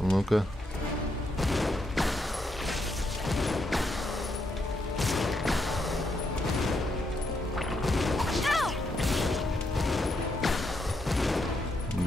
Ну-ка.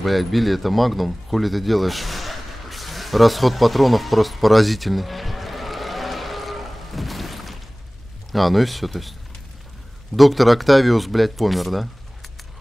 Блять, били это магнум. Хули ты делаешь? Расход патронов просто поразительный. А, ну и все, то есть. Доктор Октавиус, блядь, помер, да?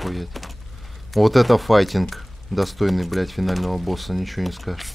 Хуять. Вот это файтинг. Достойный, блядь, финального босса, ничего не скажешь.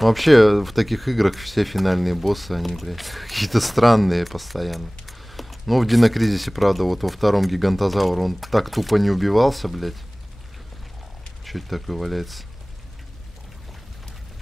Вообще, в таких играх все финальные боссы, они, блядь, какие-то странные постоянно. Ну, в Динокризисе, правда, вот во втором Гигантозавр он так тупо не убивался, блядь. Это такое валяется?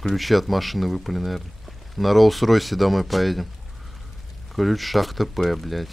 Ключи от машины выпали, наверное. На Роллс-Ройсе домой поедем. Ключ шахты П, блядь.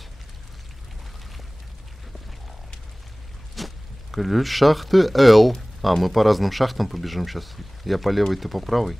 Ключ шахты Л. А, мы по разным шахтам побежим сейчас. Я по левой, ты по правой.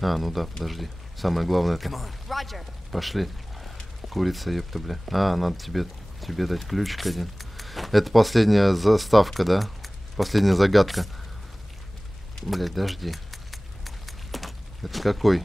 А, ну да, подожди. Самое главное это. Пошли. Курица, ёпта, бля. А, надо тебе, тебе дать ключик один. Это последняя заставка, да? Последняя загадка. Блять, дожди. Это какой?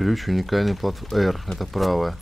Ключ уникальный платформ. R, это правая.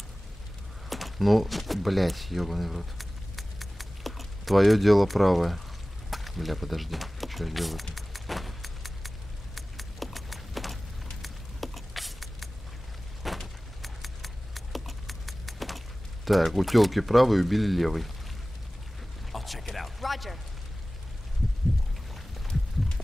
Ну, блять, ебаный рот. Твое дело правое. Бля, подожди. Что я делаю? -то? Так, у телки правый, убили левый.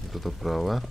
Вот это право.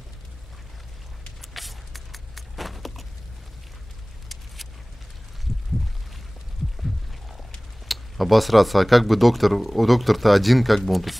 Обосраться. А как бы доктор... У доктор-то один, как бы он тут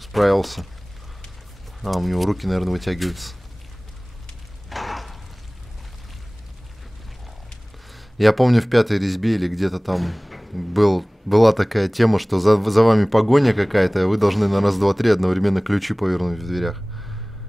справился. А, у него руки, наверное, вытягиваются. Я помню в пятой резьбе или где-то там был, была такая тема, что за, за вами погоня какая-то, вы должны на раз, два, три одновременно ключи повернуть в дверях.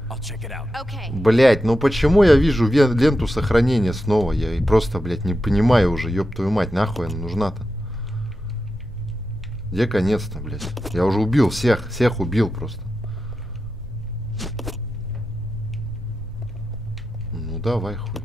Okay. Блять, ну почему я вижу ленту сохранения снова? Я просто, блядь, не понимаю уже, ёб твою мать, нахуй она нужна-то? Где конец-то, блядь? Я уже убил всех, всех убил просто. Ну давай, хуй.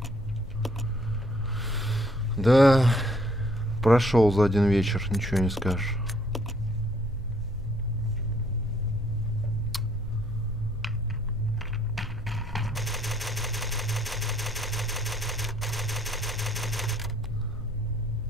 Да, прошел за один вечер, ничего не скажешь.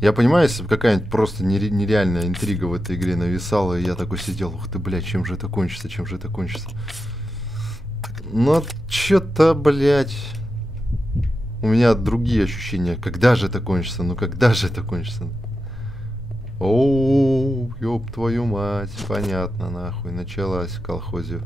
Я понимаю, если бы какая-нибудь просто нереальная интрига в этой игре нависала, и я такой сидел, ух ты, блядь, чем же это кончится, чем же это кончится. Но что-то, блядь, у меня другие ощущения. Когда же это кончится? Ну когда же это кончится? Оу, ёб твою мать. Понятно, нахуй. Началась в колхозе.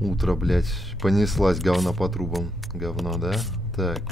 Утро, блядь. Понеслась говна по трубам. Говно, да? Так.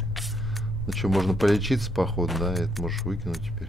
Ну что, можно полечиться, походу, да? Это можешь выкинуть теперь.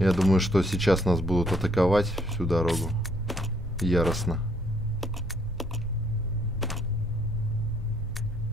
Я думаю, что сейчас нас будут атаковать всю дорогу. Яростно.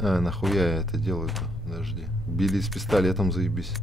А, нахуя я это делаю-то? Подожди. Били с пистолетом, заебись.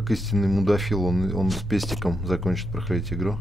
Как истинный мудафил, он, он с пестиком закончит проходить игру.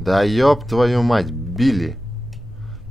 Да ёб твою мать, Билли.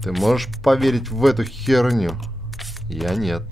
Ты можешь поверить в эту херню? Я нет.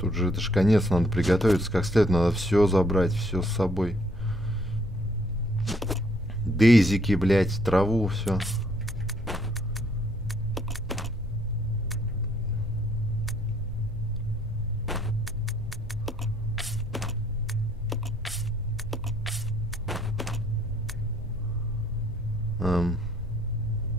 Тут же это ж конец, надо приготовиться как следует, надо все забрать, все с собой. Дейзики, блядь, траву, все. все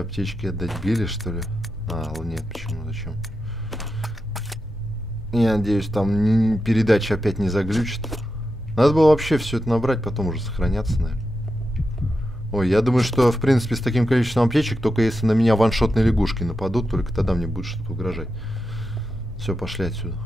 аптечки отдать Билли, что ли? А, нет, почему, зачем? Я надеюсь, там не, передача опять не заглючит. Надо было вообще все это набрать, потом уже сохраняться, наверное. Ой, я думаю, что, в принципе, с таким количеством аптечек, только если на меня ваншотные лягушки нападут, только тогда мне будет что-то угрожать. Все, пошли отсюда.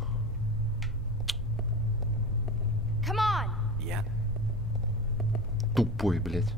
Тупой, блядь.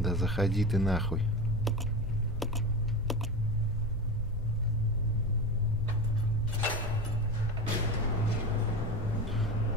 Да заходи ты нахуй.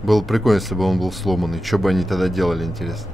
Было прикольно, если бы он был сломанный. Что бы они тогда делали, интересно?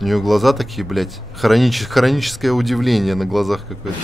У нее глаза такие, блядь. Хронич... Хроническое удивление на глазах какое-то.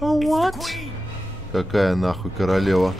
What? Какая нахуй королева?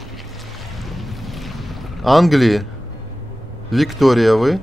Англии? Виктория, вы?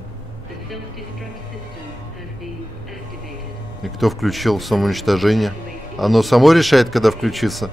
И кто включил самоуничтожение? Оно само решает, когда включиться.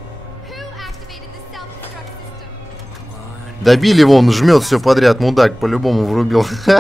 Добили его, он жмет все подряд, мудак, по-любому врубил.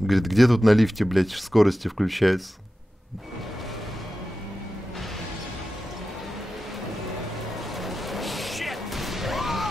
Говорит, где тут на лифте, блядь, скорости включается?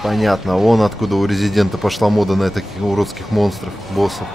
Понятно, вон откуда у резидента пошла мода на таких уродских монстров, боссов.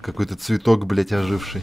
Какой-то цветок, блядь, оживший.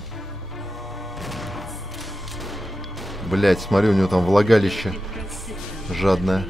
Блять, смотри, у него там влагалище жадная.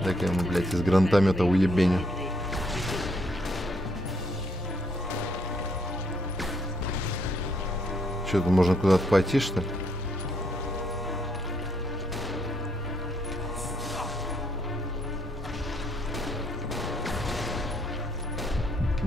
Дай-ка ему, блядь, из гранатомета уебеню. Что-то можно куда-то пойти, что ли?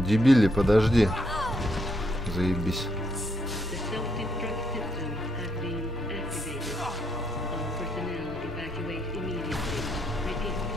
Дебили, подожди. Заебись.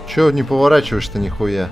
Че не поворачиваешь-то нихуя?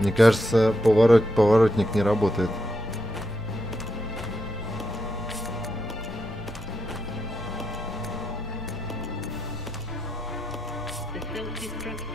Мне кажется, поворот, поворотник не работает.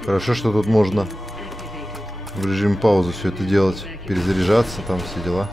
Хорошо, что тут можно в режиме паузы все это делать. Перезаряжаться, там все дела.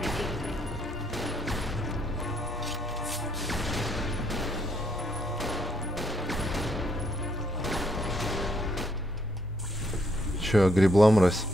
Че, огребла мразь?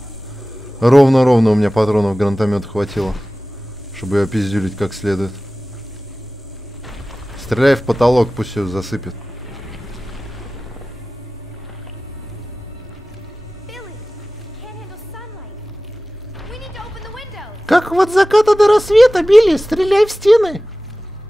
Ровно-ровно у меня патронов гранатомет хватило. Чтобы ее опиздюлить как следует. Стреляй в потолок, пусть все засыпет. Билли, стреляй в стены.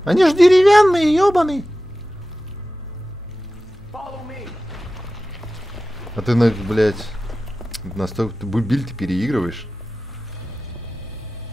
Они ж деревянные, ебаные. А ты, блядь, Настолько ты биль ты переигрываешь.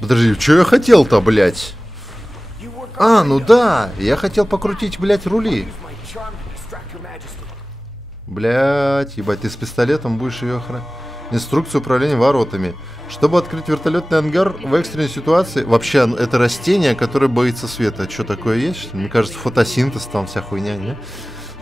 Подожди, что я хотел-то, блядь? А, ну да, я хотел покрутить, блядь, рули. Блядь, ебать, ты с пистолетом будешь ее охранять. Инструкция управления воротами. Чтобы открыть вертолетный ангар в экстренной ситуации... Вообще, это растение, которое боится света. Что такое есть? Мне кажется, фотосинтез там вся хуйня, не?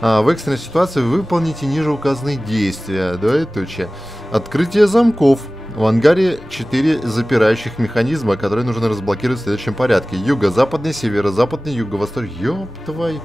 А, в экстренной ситуации выполните ниже указанные действия. Двоеточие. Открытие замков. В ангаре 4 запирающих механизма, которые нужно разблокировать в следующем порядке. Юго-западный, северо-западный, юго-восточный. Ёб твой.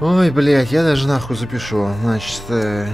Ой, блядь, я даже нахуй запишу. Значит, э,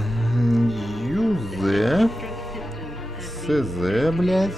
ЮЗ, СЗ, блядь,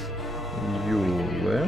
ЮВ,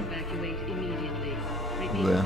З.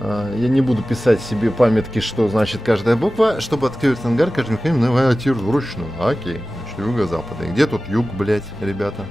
А, я не буду писать себе памятки, что значит каждая буква. Чтобы открыть ангар, каждый механизм называется вручную. Окей. Значит, юго-западный. Где тут юг, блядь, ребята?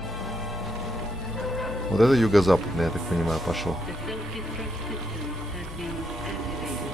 Вот это юго-западный, я так понимаю, пошел.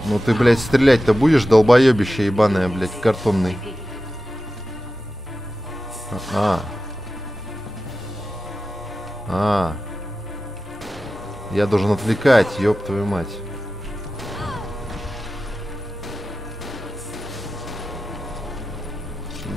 Ну ты, блядь, стрелять-то будешь, долбоебище ебаное, блядь, картонный. А. А. Я должен отвлекать, ёб твою мать.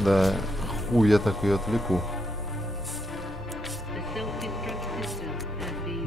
Да, хуй я так ее отвлеку.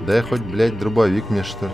Дай хоть, блядь, дробовик мне, что ли.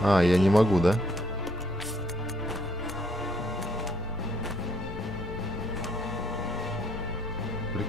А, я не могу, да?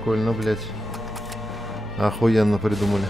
Прикольно, блядь. Охуенно придумали.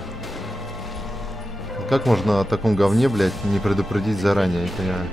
Как можно о таком говне, блядь, не предупредить заранее, я понимаю.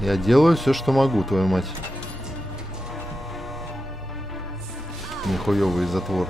Я делаю все, что могу, твою мать. Нихуевый затвор.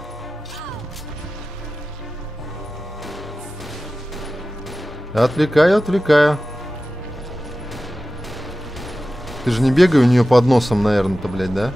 Отвлекаю, отвлекаю. Ты же не бегай у нее под носом, наверное-то, блядь, да?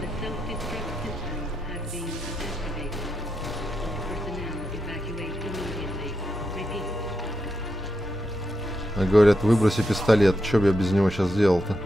Говорят, выброси пистолет. Что бы я без него сейчас сделал-то?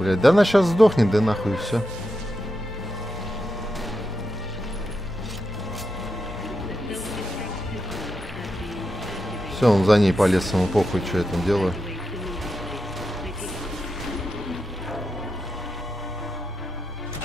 Блядь, да она сейчас сдохнет, да нахуй все. Все, он за ней полез, ему похуй, что я там делаю.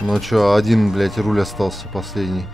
Ну чё, один, блядь, руль остался последний.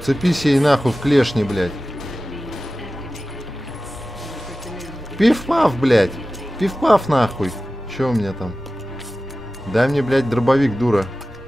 Вцепись ей нахуй в клешни, блядь. Пиф-паф, блядь. Пиф-паф, нахуй. Чё у меня там? Дай мне, блядь, дробовик, дура.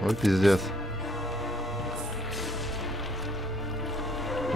Ой, пиздец.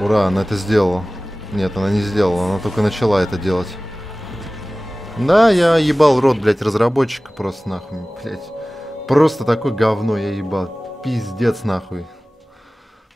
Ура, она это сделала. Нет, она не сделала, она только начала это делать. Да, я ебал рот, блядь, разработчика просто нахуй, блядь. Просто такое говно я ебал. Пиздец нахуй.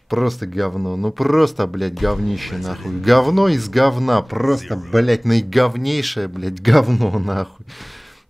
Просто говно. Ну просто, блядь, говнище нахуй. Говно из говна. Просто, блядь, наиговнейшее, блядь, говно нахуй.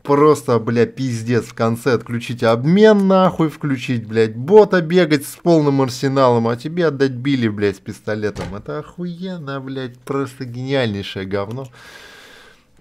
Просто, блядь, пиздец в конце отключить обмен нахуй, включить, блядь, бота бегать с полным арсеналом, а тебе отдать Билли, блядь, с пистолетом. Это охуенно, блядь, просто гениальнейшее говно.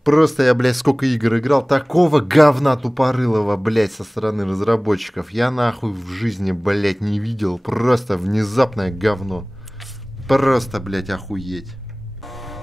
Просто я, блядь, сколько игр играл, такого говна тупорылого, блядь, со стороны разработчиков. Я нахуй в жизни, блядь, не видел. Просто внезапное говно. Просто, блядь, охуеть.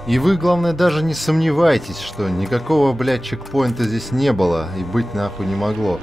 И вы, главное, даже не сомневайтесь, что никакого, блядь, чекпоинта здесь не было и быть нахуй не могло.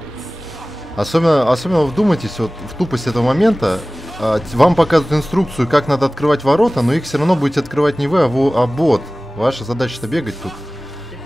Особенно, особенно вдумайтесь вот в тупость этого момента. А, вам показывают инструкцию, как надо открывать ворота, но их все равно будете открывать не вы, а, вы, а бот. Ваша задача-то бегать тут.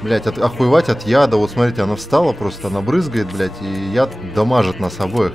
Блять, от, охуевать от яда. Вот смотрите, она встала просто, она брызгает, блять, и яд дамажит нас обоих.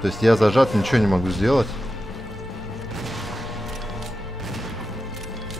То есть я зажат, ничего не могу сделать.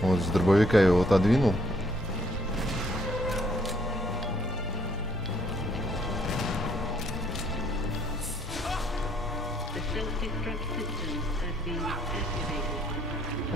Вот, с дробовика его отодвинул.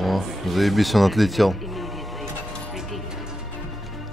О, заебись, он отлетел.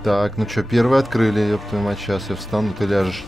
Так, ну что, первый открыли, ёб твою мать, сейчас я встану, ты ляжешь.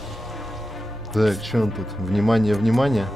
Так, что он тут? Внимание, внимание.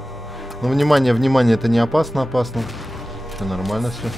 Ну, внимание, внимание, это не опасно, опасно. Все нормально все.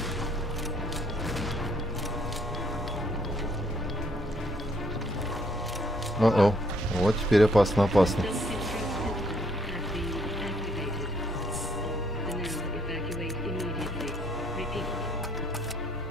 О-о, вот теперь опасно, опасно.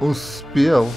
Успел.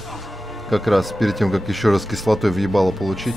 Как раз перед тем, как еще раз кислотой въебало получить.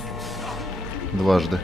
Дважды.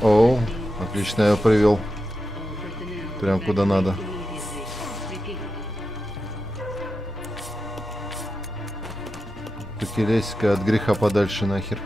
Оу, отлично я привел. Прям куда надо. Покелесика от греха подальше нахер.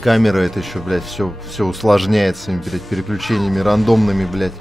камера это еще, блядь, все, все усложняет своими, блядь, переключениями рандомными, блядь.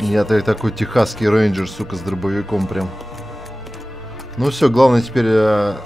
Я-то такой техасский рейнджер, сука, с дробовиком прям. Ну все, главное теперь э,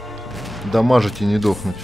дамажить и не дохнуть.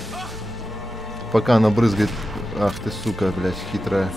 Пока она брызгает... Ах ты, сука, блядь, хитрая.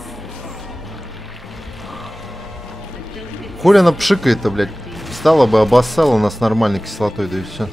Хули она пшикает-то, блядь. Встала бы, обоссала нас нормальной кислотой, да и все.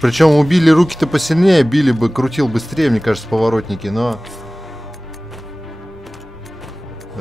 Причем убили руки-то посильнее, били бы, крутил быстрее, мне кажется, поворотники, но...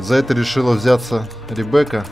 За это решила взяться Ребекка.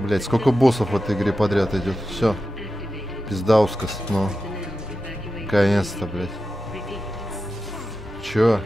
Блять, сколько боссов в этой игре подряд идет. Все. Пиздаускас, но... Наконец-то, блядь. Чё?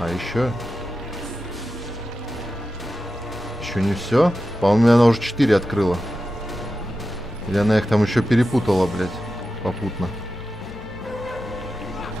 А еще? Еще не все? По-моему, она уже 4 открыла. Или она их там еще перепутала, блядь, попутно.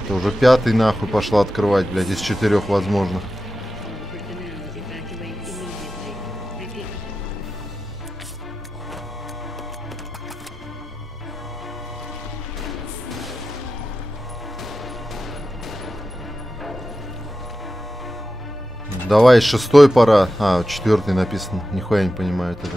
Это уже пятый нахуй пошла открывать, блядь, из четырех возможных. Давай, шестой пора. А, четвертый написано. Нихуя не понимаю это.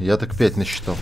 Я так пять насчитал.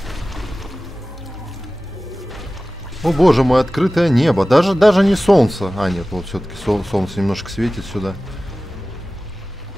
О боже мой, открытое небо. Даже, даже не солнце. А, нет, вот все-таки сол, солнце немножко светит сюда.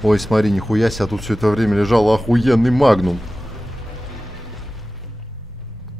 Ой, смотри, нихуя себе, а тут все это время лежал охуенный магнум.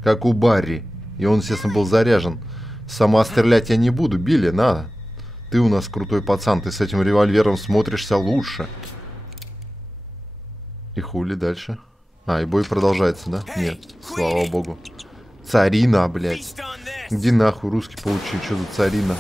Как у Барри. И он, естественно, был заряжен. Сама стрелять я не буду, Билли, надо. Ты у нас крутой пацан, ты с этим револьвером смотришься лучше. И хули дальше? А, и бой продолжается, да? Нет, слава богу. Царина, блядь. Где нахуй русский получил, что за царина?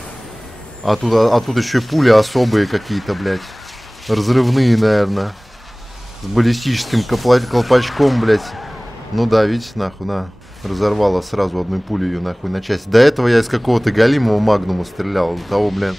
А тут, а, а тут еще и пули особые какие-то, блядь. Разрывные, наверное. С баллистическим колпачком, блядь. Ну да, видите, нахуй, на разорвала сразу одной пулей ее нахуй на части. До этого я из какого-то галимого магнума стрелял. До того, блин,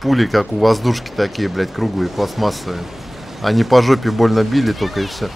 пули как у воздушки такие, блядь, круглые, пластмассовые. Они по жопе больно били только и все.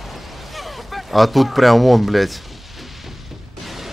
А тут прям он, блядь.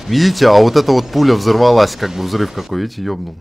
Видите, а вот эта вот пуля взорвалась, как бы взрыв какой, видите, ёбнул.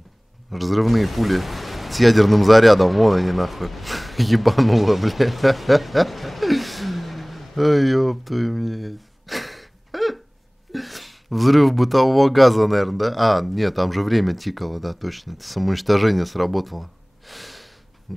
Разрывные пули с ядерным зарядом, вон они нахуй. Ебануло, блядь. Ой, ёб твою мне. Взрыв бытового газа, наверное, да? А, нет, там же время тикало, да, точно. Это самоуничтожение сработало.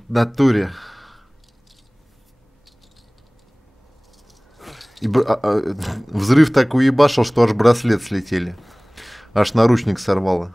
Натуре. И а, а, взрыв так уебашил, что аж браслет слетели. Аж наручник сорвало.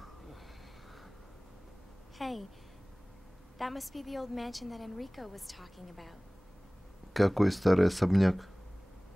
Какой старый особняк,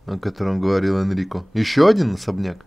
о котором говорил Энрико. Еще один особняк?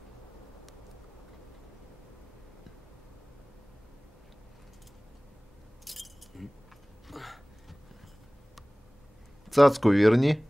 Цацку верни.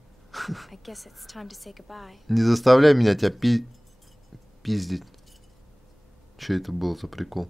Не заставляй меня тебя пи... пиздить. Что это был за прикол?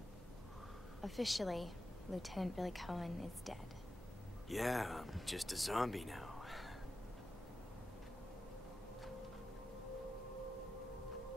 Officially, Lieutenant Billy Cohen is dead. Yeah, I'm just a zombie now.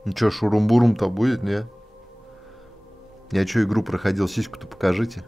Ну что, шурум-бурум-то будет, не? Я что, игру проходил, сиську-то покажите.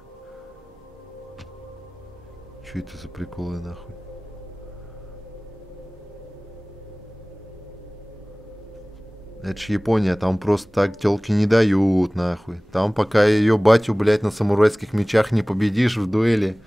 Что это за приколы, нахуй? Это ж Япония, там просто так телки не дают, нахуй. Там пока ее батю, блядь, на самурайских мечах не победишь в дуэли,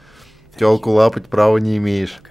телку лапать права не имеешь.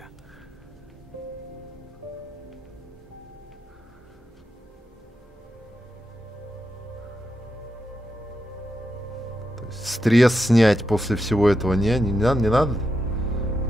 стресс снять после всего этого. Не, не, не, надо.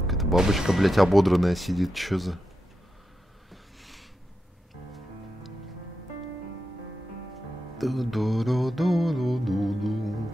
Какая-то бабочка, блядь, ободранная сидит. Что за...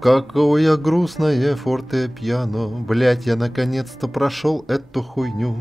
Какое грустное фортепиано. Блять, я наконец-то прошел эту хуйню.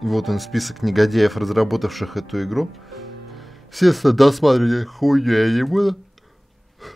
Вот он список негодяев, разработавших эту игру. Естественно, досматривать хуйню я не буду.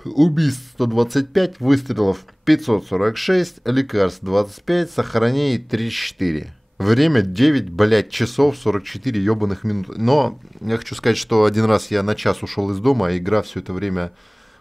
Убийств 125, выстрелов 546, лекарств 25, сохранений 34. Время 9, блядь, часов 44 ебаных минут. Но я хочу сказать, что один раз я на час ушел из дома, а игра все это время...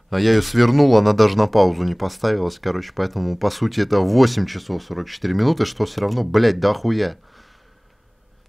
А я ее свернул, она даже на паузу не поставилась, короче, поэтому, по сути, это 8 часов 44 минуты, что все равно, блядь, да хуя.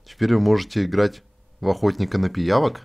Теперь вы можете играть в охотника на пиявок.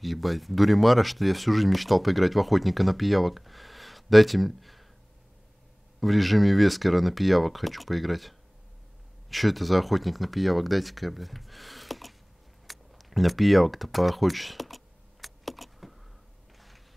Ебать, Дуримара, что я всю жизнь мечтал поиграть в охотника на пиявок. Дайте в режиме Вескера на пиявок хочу поиграть. Что это за охотник на пиявок? Дайте-ка я, блядь. На пиявок-то поохочусь.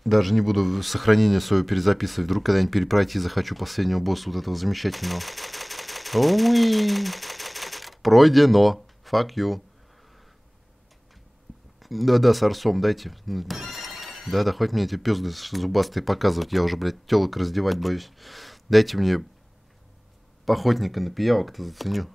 Даже не буду сохранение свое перезаписывать. Вдруг когда-нибудь перепройти захочу последнего босса вот этого замечательного. Уи. Пройдено. Fuck you. Да-да, с арсом дайте. Да-да, хоть мне эти пезды зубастые показывать. Я уже, блядь, телок раздевать боюсь. Дайте мне охотника на пиявок-то заценю.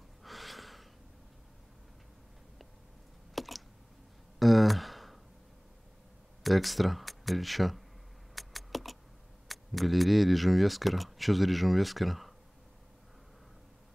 Э, Экстра. Или что? Галерея, режим Вескера. Что за режим Вескера?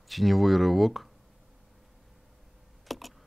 Теневой рывок.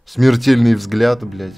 Смертельный взгляд, блядь.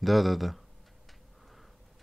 Да-да-да.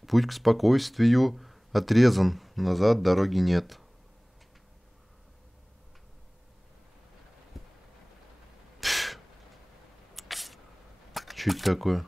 Путь к спокойствию отрезан. Назад дороги нет. Это такое?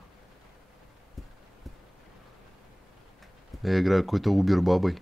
Я играю какой-то убер бабой.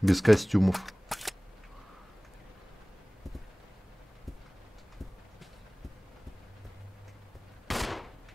Без костюмов.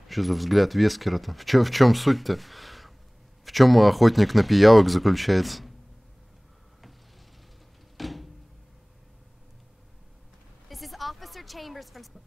Что за взгляд Вескера-то? В чем, в чем суть-то? В чем охотник на пиявок заключается?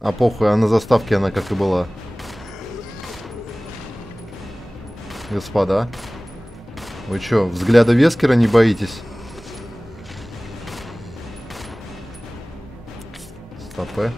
А похуй, а на заставке она как и была. Господа. Вы чё, взгляда Вескера не боитесь? Стопе.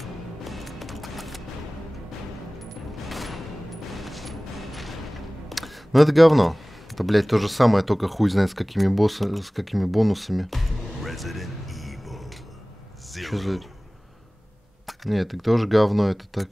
Ну это говно. Это, блядь, то же самое, только хуй знает с какими босса, с какими бонусами. Что за... Нет, это тоже говно, это так...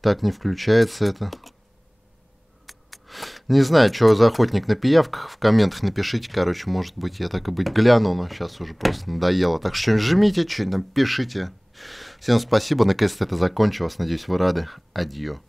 Так не включается это. Не знаю, что за охотник на пиявках. В комментах напишите, короче, может быть, я так и быть гляну, но сейчас уже просто надоело. Так что жмите, что-нибудь пишите. Всем спасибо, наконец-то это закончилось. Надеюсь, вы рады. Адьё.